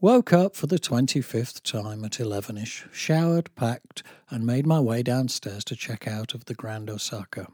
Woke up for the 25th time at 11ish, showered, packed, and made my way downstairs to check out of the Grand Osaka.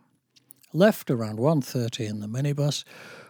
Left around 1.30 in the minibus,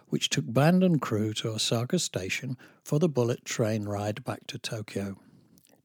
which took band and crew to Osaka Station for the bullet train ride back to Tokyo.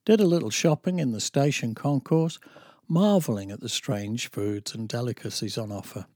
Did a little shopping in the station concourse, marvelling at the strange foods and delicacies on offer.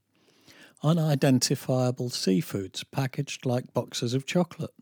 Unidentifiable seafoods packaged like boxes of chocolate.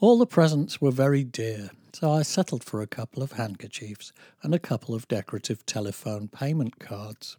All the presents were very dear, so I settled for a couple of handkerchiefs and a couple of decorative telephone payment cards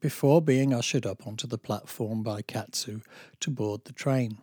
before being ushered up onto the platform by Katsu to board the train.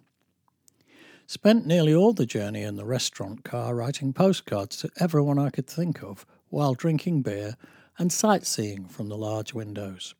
Spent nearly all the journey in the restaurant car writing postcards to everyone I could think of while drinking beer and sightseeing from the large windows.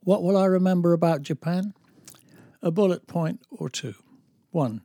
What will I remember about Japan? A bullet point or two. One,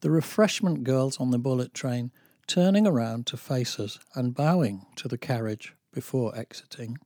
the refreshment girls on the bullet train turning around to face us and bowing to the carriage before exiting.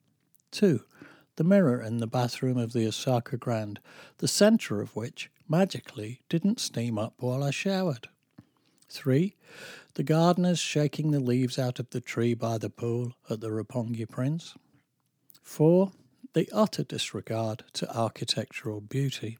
Two, the mirror in the bathroom of the Osaka Grand, the centre of which magically didn't steam up while I showered. Three, the gardeners shaking the leaves out of the tree by the pool at the Roppongi Prince. Four, the utter disregard to architectural beauty.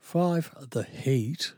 Five, the heat.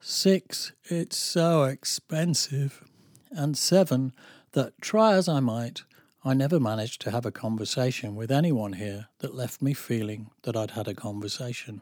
Six, it's so expensive. And seven, that try as I might, I never managed to have a conversation with anyone here that left me feeling that I'd had a conversation.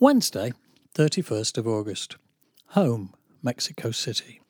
Wednesday, 31st of August. Home, Mexico City.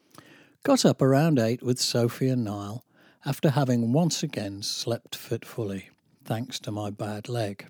Got up around 8 with Sophie and Niall after having once again slept fitfully, thanks to my bad leg.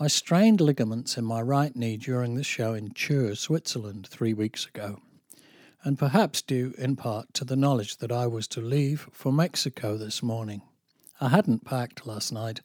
I strained ligaments in my right knee during the show in Chur, Switzerland, three weeks ago, and perhaps due in part to the knowledge that I was to leave for Mexico this morning. I hadn't packed last night,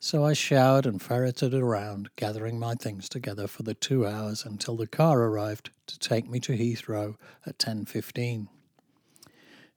so I showered and ferreted around, gathering my things together for the two hours until the car arrived to take me to Heathrow at 10.15.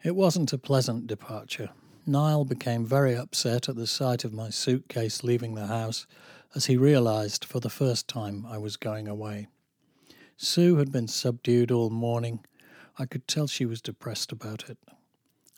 It wasn't a pleasant departure. Niall became very upset at the sight of my suitcase leaving the house as he realized for the first time I was going away. Sue had been subdued all morning. I could tell she was depressed about it.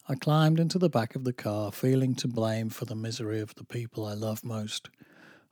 I climbed into the back of the car, feeling to blame for the misery of the people I love most,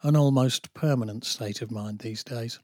an almost permanent state of mind these days,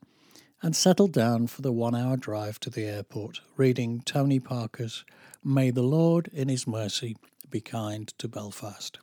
and settled down for the one hour drive to the airport, reading Tony Parker's May the Lord in His Mercy be kind to Belfast.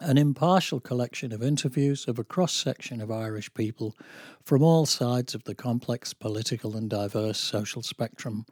An impartial collection of interviews of a cross section of Irish people from all sides of the complex political and diverse social spectrum,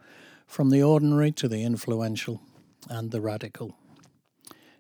from the ordinary to the influential, and the radical.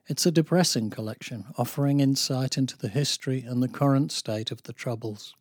It's a depressing collection, offering insight into the history and the current state of the Troubles.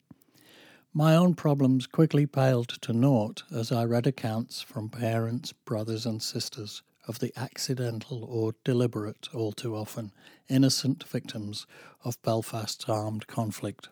My own problems quickly paled to naught as I read accounts from parents, brothers, and sisters of the accidental or deliberate, all too often, innocent victims of Belfast's armed conflict.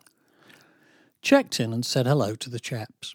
Checked in and said hello to the chaps.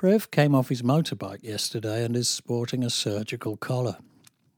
Priv came off his motorbike yesterday and is sporting a surgical collar.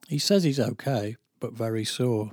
He says he's okay, but very sore.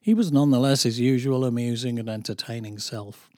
He was nonetheless his usual amusing and entertaining self.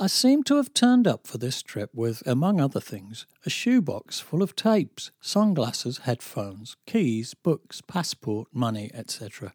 I seem to have turned up for this trip with, among other things, a shoebox full of tapes, sunglasses, headphones, keys, books, passport, money, etc.,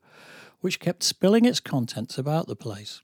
which kept spilling its contents about the place.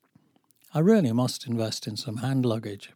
I really must invest in some hand luggage.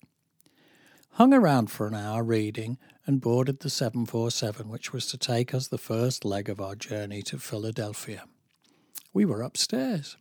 Hung around for an hour reading and boarded the 747, which was to take us the first leg of our journey to Philadelphia. We were upstairs.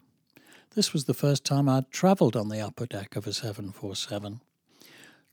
This was the first time I'd travelled on the upper deck of a 747.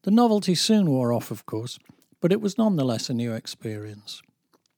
The novelty soon wore off, of course, but it was nonetheless a new experience.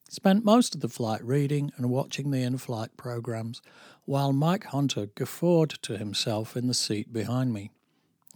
Spent most of the flight reading and watching the in flight programs, while Mike Hunter guffawed to himself in the seat behind me.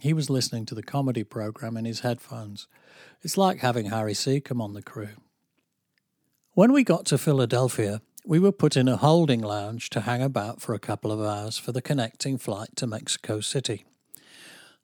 He was listening to the comedy program in his headphones. It's like having Harry Secombe on the crew. When we got to Philadelphia, we were put in a holding lounge to hang about for a couple of hours for the connecting flight to Mexico City.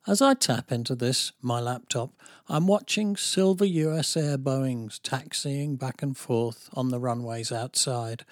As I tap into this, my laptop, I'm watching silver US Air Boeings taxiing back and forth on the runways outside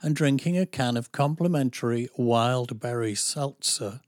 and drinking a can of complimentary wild berry seltzer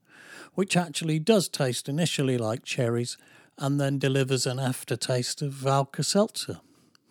which actually does taste initially like cherries and then delivers an aftertaste of Alka Seltzer.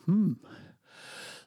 Hmm.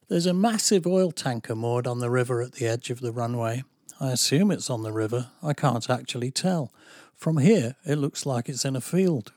There's a massive oil tanker moored on the river at the edge of the runway. I assume it's on the river. I can't actually tell. From here, it looks like it's in a field.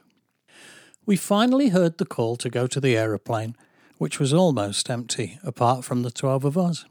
We finally heard the call to go to the aeroplane, which was almost empty, apart from the 12 of us.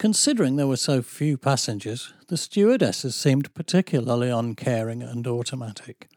Considering there were so few passengers, the stewardesses seemed particularly uncaring and automatic.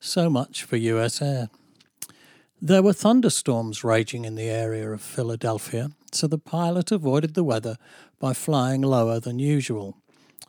So much for US Air. There were thunderstorms raging in the area of Philadelphia, so the pilot avoided the weather by flying lower than usual.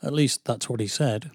At least that's what he said.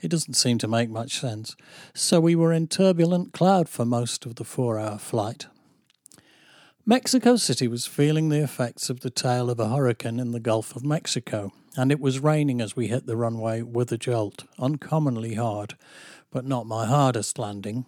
It doesn't seem to make much sense. So we were in turbulent cloud for most of the four hour flight. Mexico City was feeling the effects of the tail of a hurricane in the Gulf of Mexico, and it was raining as we hit the runway with a jolt, uncommonly hard, but not my hardest landing.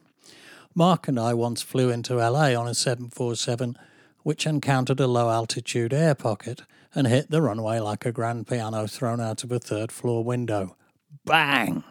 Mark and I once flew into LA on a 747, which encountered a low altitude air pocket and hit the runway like a grand piano thrown out of a third floor window. Bang!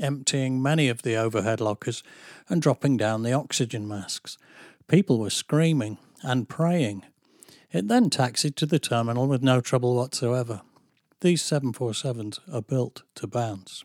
Emptying many of the overhead lockers and dropping down the oxygen masks. People were screaming and praying. It then taxied to the terminal with no trouble whatsoever. These 747s are built to bounce.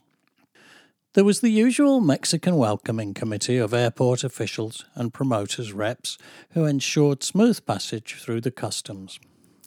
There was the usual Mexican welcoming committee of airport officials and promoters' reps who ensured smooth passage through the customs.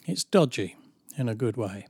It's dodgy, in a good way.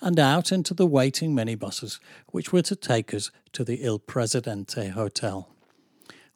And out into the waiting minibuses, which were to take us to the El Presidente Hotel.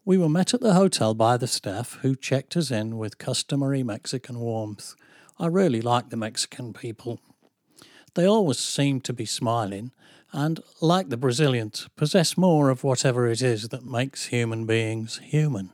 We were met at the hotel by the staff, who checked us in with customary Mexican warmth. I really like the Mexican people. They always seem to be smiling, and, like the Brazilians, possess more of whatever it is that makes human beings human.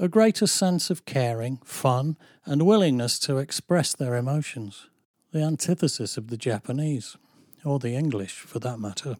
A greater sense of caring, fun, and willingness to express their emotions. The antithesis of the Japanese, or the English for that matter.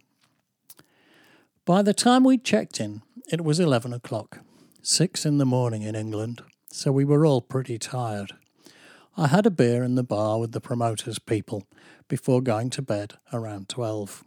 By the time we checked in, it was 11 o'clock, six in the morning in England, so we were all pretty tired. I had a beer in the bar with the promoters' people before going to bed around 12.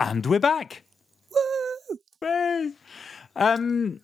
And we're back. Woo! Woo! Um,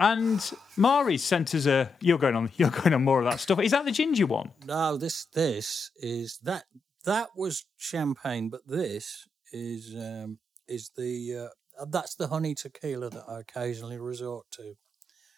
and Mari sent us a. You're going on. You're going on more of that stuff. Is that the ginger one? No, this this is that that was champagne, but this is um, is the uh, that's the honey tequila that I occasionally resort to.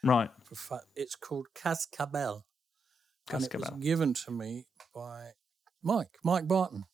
Right. For fa- it's called Cascabel, and it was Cascabel. given to me by Mike Mike Barton.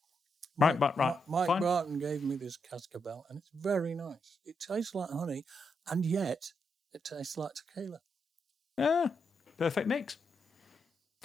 Right, right, right. Mike Fine. Barton gave me this Cascabel, and it's very nice. It tastes like honey, and yet it tastes like tequila. Yeah, perfect mix.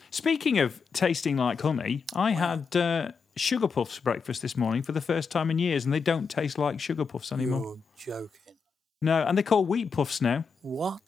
Speaking of tasting like honey, I had uh, sugar puffs for breakfast this morning for the first time in years, and they don't taste like sugar puffs anymore. You're joking. No, and they're called wheat puffs now. What?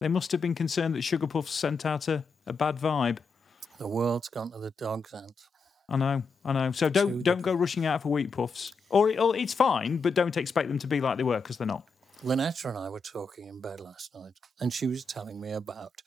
They must have been concerned that sugar puffs sent out a, a bad vibe. The world's gone to the dog's end. I know, I know. So don't don't go rushing out for wheat puffs, or, or it's fine, but don't expect them to be like they were because they're not. Lynetta and I were talking in bed last night, and she was telling me about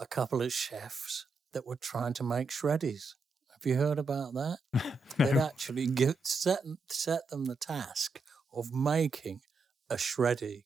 a couple of chefs that were trying to make shreddies. Have you heard about that? They'd actually give, set, set them the task of making a shreddy.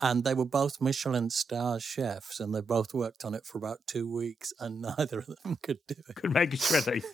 And they were both Michelin star chefs, and they both worked on it for about two weeks, and neither of them could do it. Could make a shreddy.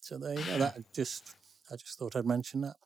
So there you go. That just, I just thought I'd mention that.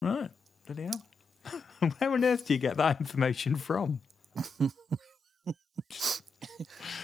right, bloody hell. Where on earth do you get that information from?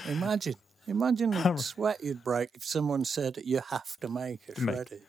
Imagine, imagine the sweat you'd break if someone said you have to make a make- shreddy.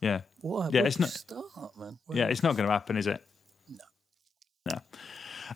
Yeah, What? Yeah, it's not- start, man. yeah. It's not going to happen, is it? No, no.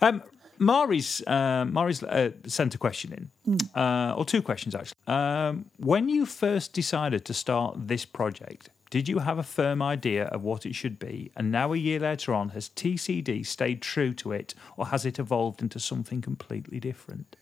Um, Mari's uh, Mari's uh, sent a question in, uh, or two questions actually. Um, when you first decided to start this project, did you have a firm idea of what it should be? And now, a year later on, has TCD stayed true to it, or has it evolved into something completely different?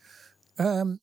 Um,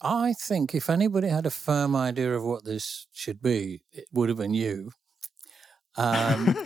I think if anybody had a firm idea of what this should be, it would have been you. Um,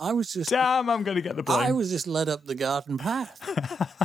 I was just Damn, I'm going to get the blame. I was just led up the garden path.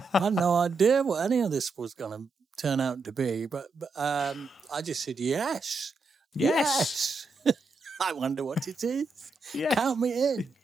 I had no idea what any of this was going to turn out to be, but, but um, I just said yes, Yes. yes. I wonder what it is. Yeah. Count me in.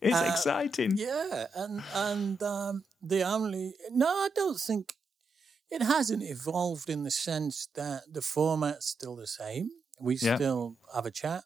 it's uh, exciting. Yeah, and and um, the only no, I don't think it hasn't evolved in the sense that the format's still the same. We Yeah. still have a chat.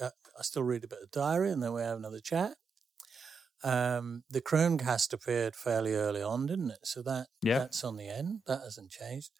Uh, I still read a bit of diary, and then we have another chat. Um, the Cronecast appeared fairly early on, didn't it? So that Yeah. that's on the end. That hasn't changed.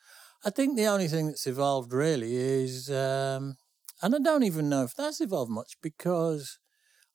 I think the only thing that's evolved really is, um, and I don't even know if that's evolved much because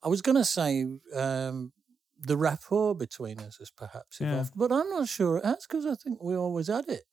I was going to say um, the rapport between us has perhaps Yeah. evolved, but I'm not sure it has because I think we always had it.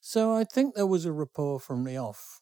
So I think there was a rapport from the off.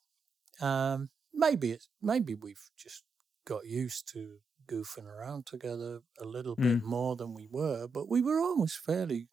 Um, maybe it's maybe we've just got used to goofing around together a little bit Mm. more than we were, but we were always fairly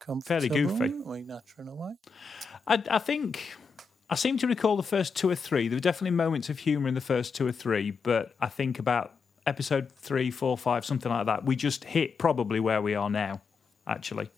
comfortable, Fairly goofy. weren't we, nattering away. I, I think I seem to recall the first two or three. There were definitely moments of humour in the first two or three, but I think about episode three, four, five, something like that. We just hit probably where we are now. Actually,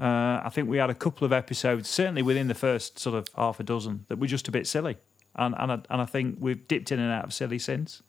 uh, I think we had a couple of episodes, certainly within the first sort of half a dozen, that were just a bit silly, and and I, and I think we've dipped in and out of silly since.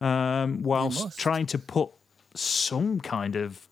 Um, whilst trying to put some kind of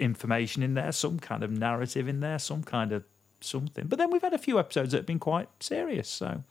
information in there, some kind of narrative in there, some kind of something. But then we've had a few episodes that have been quite serious. So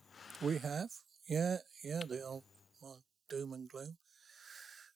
We have, yeah, yeah, the old well, doom and gloom.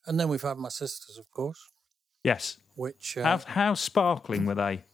And then we've had my sisters, of course, yes, which, uh, how how sparkling were they?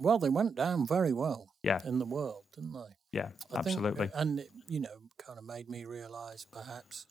well, they went down very well Yeah, in the world, didn't they? yeah, I think- absolutely. and it, you know, kind of made me realise perhaps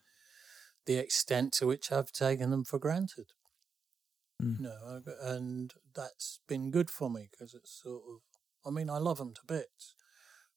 the extent to which I've taken them for granted. Mm. You know, and that's been good for me because it's sort of. I mean, I love them to bits,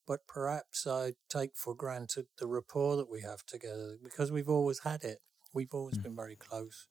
but perhaps I take for granted the rapport that we have together because we've always had it. We've always been very close.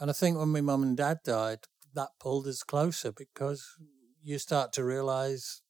And I think when my mum and dad died, that pulled us closer because you start to realise,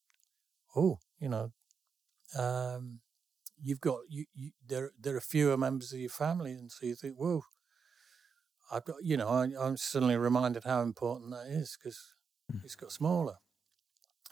oh, you know, um, you've got you, you there there are fewer members of your family, and so you think, whoa, I've got you know I, I'm suddenly reminded how important that is because it's got smaller,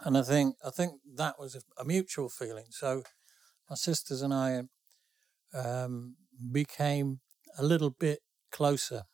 and I think I think that was a, a mutual feeling. So my sisters and I um, became a little bit closer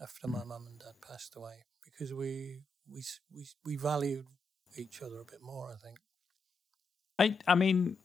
after my mum and dad passed away because we we we we valued each other a bit more. I think. I I mean,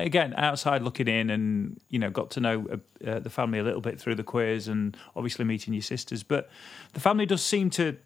again, outside looking in, and you know, got to know uh, uh, the family a little bit through the quiz, and obviously meeting your sisters. But the family does seem to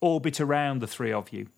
orbit around the three of you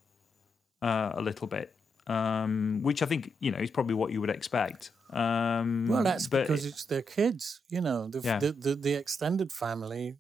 uh, a little bit, um, which I think you know is probably what you would expect. Um, Well, that's because it's their kids. You know, the, Yeah. the, the the extended family.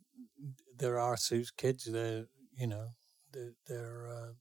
There are Sue's kids. They're you know, they're they're, uh,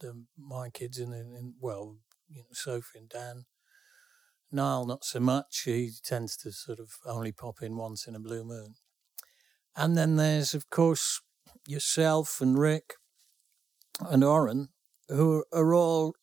they're my kids, and in, in well, you know, Sophie and Dan. Niall, not so much. He tends to sort of only pop in once in a blue moon. And then there's, of course, yourself and Rick and Oren, who are all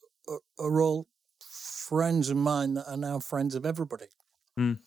are all friends of mine that are now friends of everybody. Mm.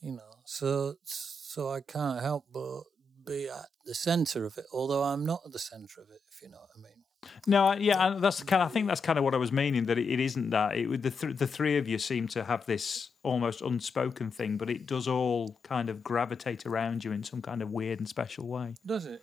You know, so so I can't help but be at the centre of it, although I'm not at the centre of it, if you know what I mean. No, yeah, and that's kind. Of, I think that's kind of what I was meaning. That it, it isn't that. It, the th- the three of you seem to have this almost unspoken thing, but it does all kind of gravitate around you in some kind of weird and special way. Does it?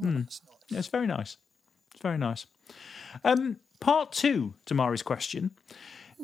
Well, that's not- Yeah, it's very nice. It's very nice. Um, part two to Mari's question: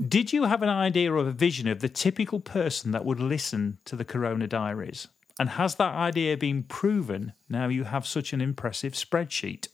Did you have an idea or a vision of the typical person that would listen to the Corona Diaries? And has that idea been proven now you have such an impressive spreadsheet?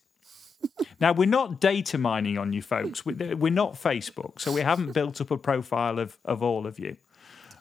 Now, we're not data mining on you folks. We- We're not Facebook, so we haven't built up a profile of, of all of you.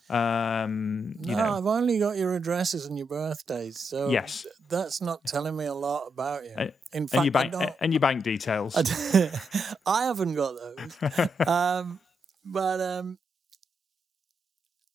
Um, you no, know, I've only got your addresses and your birthdays, so Yes. that's not telling me a lot about you. Uh, In and fact, your bank don't. and your bank details. I haven't got those. um, but um,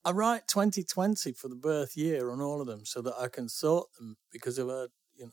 I write 2020 for the birth year on all of them so that I can sort them because of a, you know,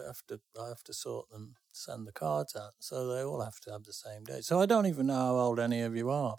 they have to, I have to sort them, send the cards out. So they all have to have the same date. So I don't even know how old any of you are.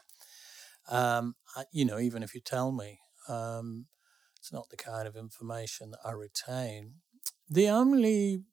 Um, I, you know, even if you tell me, um, it's not the kind of information that I retain. The only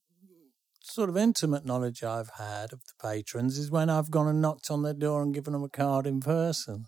sort of intimate knowledge I've had of the patrons is when I've gone and knocked on their door and given them a card in person,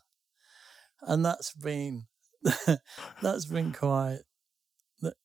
and that's been that's been quite.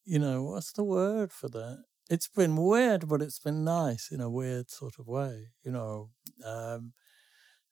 You know, what's the word for that? It's been weird, but it's been nice in a weird sort of way. You know, um,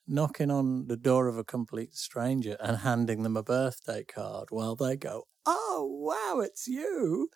knocking on the door of a complete stranger and handing them a birthday card while they go, "Oh wow, it's you,"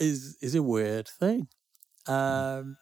is is a weird thing. Um,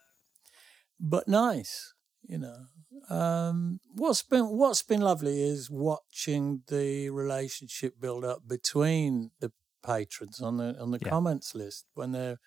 but nice, you know. Um, what's been what's been lovely is watching the relationship build up between the patrons on the on the Yeah. comments list when they're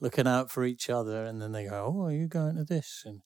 looking out for each other, and then they go, "Oh, are you going to this?" and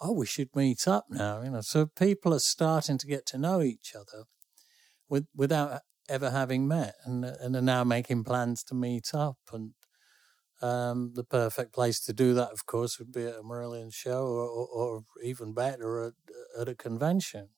"Oh, we should meet up now," you know. So people are starting to get to know each other, with, without ever having met, and and are now making plans to meet up. And um, the perfect place to do that, of course, would be at a Marillion show, or, or, or even better, at, at a convention.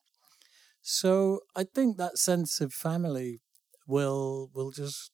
So I think that sense of family will will just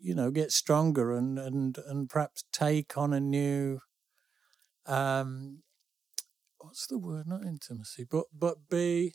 you know get stronger and and and perhaps take on a new um what's the word? Not intimacy but but be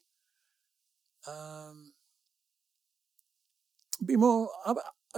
um be more I,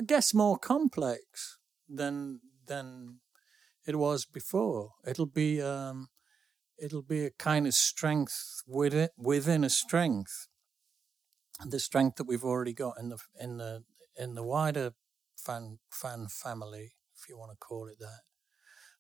guess more complex than than it was before. It'll be um it'll be a kind of strength within within a strength. The strength that we've already got in the in the in the wider fan fan family, if you want to call it that.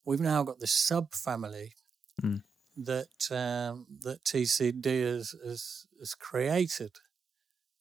We've now got this sub family Mm. that um, that TCD has, has has created,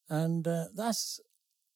and uh, that's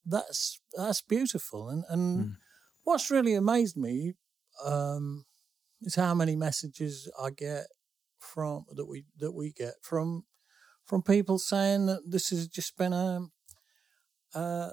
that's that's beautiful. And and Mm. what's really amazed me um, is how many messages I get from that we that we get from from people saying that this has just been a a,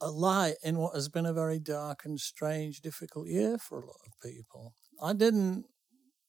a light in what has been a very dark and strange, difficult year for a lot of people. I didn't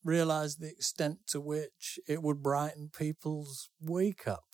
realize the extent to which it would brighten people's wake up.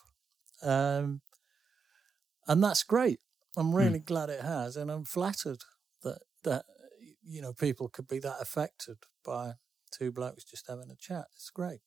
um, and that's great. I'm really glad it has, and I'm flattered that that you know people could be that affected by two blokes just having a chat. It's great.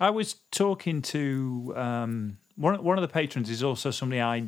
I was talking to um, one. One of the patrons is also somebody I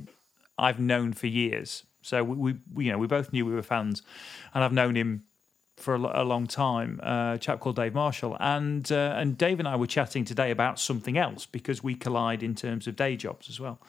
I've known for years. So we, we you know we both knew we were fans, and I've known him for a, a long time. Uh, a chap called Dave Marshall, and uh, and Dave and I were chatting today about something else because we collide in terms of day jobs as well.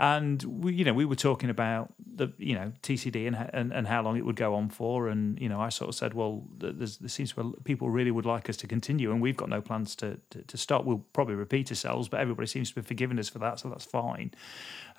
And we, you know, we were talking about the, you know, TCD and, and and how long it would go on for, and you know, I sort of said, well, there's, there seems to be people really would like us to continue, and we've got no plans to, to to stop. We'll probably repeat ourselves, but everybody seems to be forgiving us for that, so that's fine.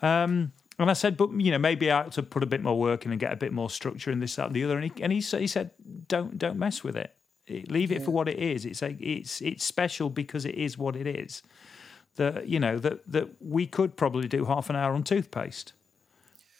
Um, and I said, but you know, maybe I ought to put a bit more work in and get a bit more structure in this, that, and the other. And he and he, he said, don't don't mess with it. Leave it for what it is. It's a, it's it's special because it is what it is. That you know that that we could probably do half an hour on toothpaste.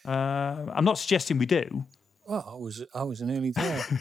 Uh, I'm not suggesting we do. Well, I was I was nearly there.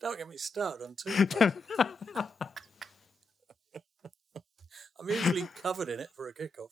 Don't get me started on toothpaste. I'm usually covered in it for a kickoff.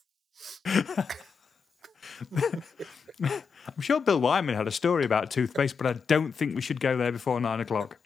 I'm sure Bill Wyman had a story about toothpaste, but I don't think we should go there before nine o'clock.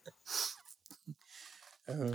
Uh.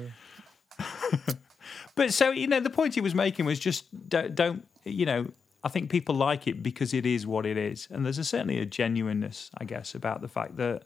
but so you know, the point he was making was just don't, don't you know. I think people like it because it is what it is, and there's a, certainly a genuineness, I guess, about the fact that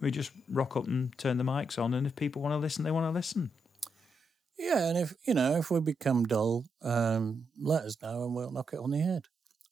we just rock up and turn the mics on, and if people want to listen, they want to listen. Yeah, and if you know if we become dull, um, let us know and we'll knock it on the head.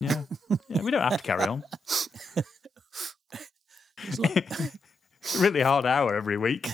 Yeah, yeah we don't have to carry on. It's like- really hard hour every week.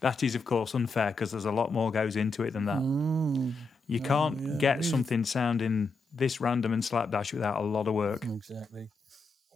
that is, of course, unfair because there's a lot more goes into it than that. Mm, You can't yeah, get something sounding this random and slapdash without a lot of work. exactly.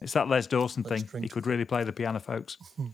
It's that Les Dawson Let's thing. drink. He could really play the piano, folks.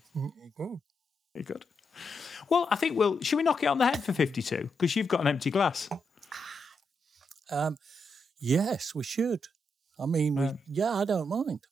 He could. Well, I think we'll. Should we knock it on the head for 52? Because you've got an empty glass. Um, yes, we should. I mean, we, yeah, I don't mind.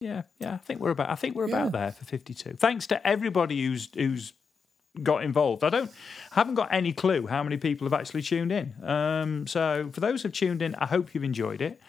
Yeah, yeah. I think we're about. I think we're Yeah. about there for fifty-two. Thanks to everybody who's who's got involved. I don't haven't got any clue how many people have actually tuned in. Um, so for those who've tuned in, I hope you've enjoyed it.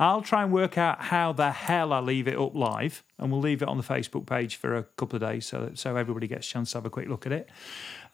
I'll try and work out how the hell I leave it up live, and we'll leave it on the Facebook page for a couple of days, so so everybody gets a chance to have a quick look at it.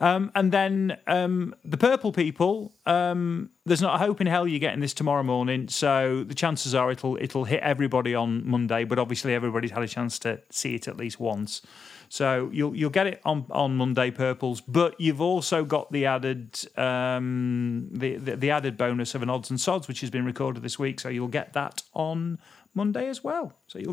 Um, and then um, the purple people, um, there's not a hope in hell you're getting this tomorrow morning. So the chances are it'll it'll hit everybody on Monday, but obviously everybody's had a chance to see it at least once. So you'll you'll get it on, on Monday, purples, but you've also got the added um, the, the the added bonus of an odds and sods, which has been recorded this week. So you'll get that on Monday as well. So you'll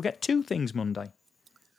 get two things Monday,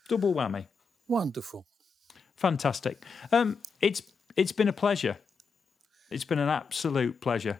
double whammy. Wonderful. Fantastic. Um, it's it's been a pleasure. It's been an absolute pleasure.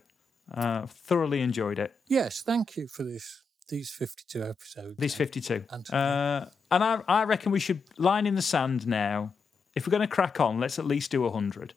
Uh, thoroughly enjoyed it. Yes, thank you for this. These fifty-two episodes. These fifty-two, Anthony. uh, and I, I reckon we should line in the sand now. If we're going to crack on, let's at least do hundred.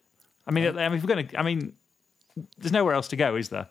I mean, I mean, if we're going to, I mean, there's nowhere else to go, is there?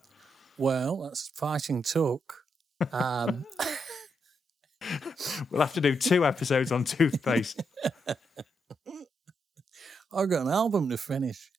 Well, that's fighting talk. Um, We'll have to do two episodes on toothpaste. I've got an album to finish,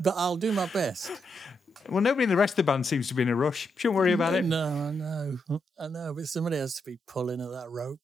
but I'll do my best. well, nobody in the rest of the band seems to be in a rush. Shouldn't worry about it. No, I know, I know, but somebody has to be pulling at that rope.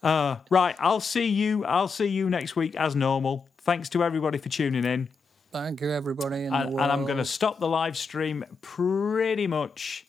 Uh, right, I'll see you. I'll see you next week as normal. Thanks to everybody for tuning in, Thank you, everybody and, and. I'm going to stop the live stream pretty much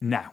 now.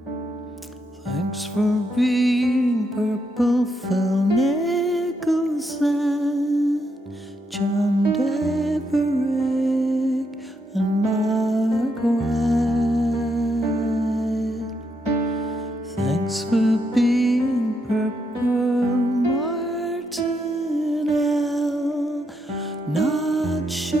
Not sure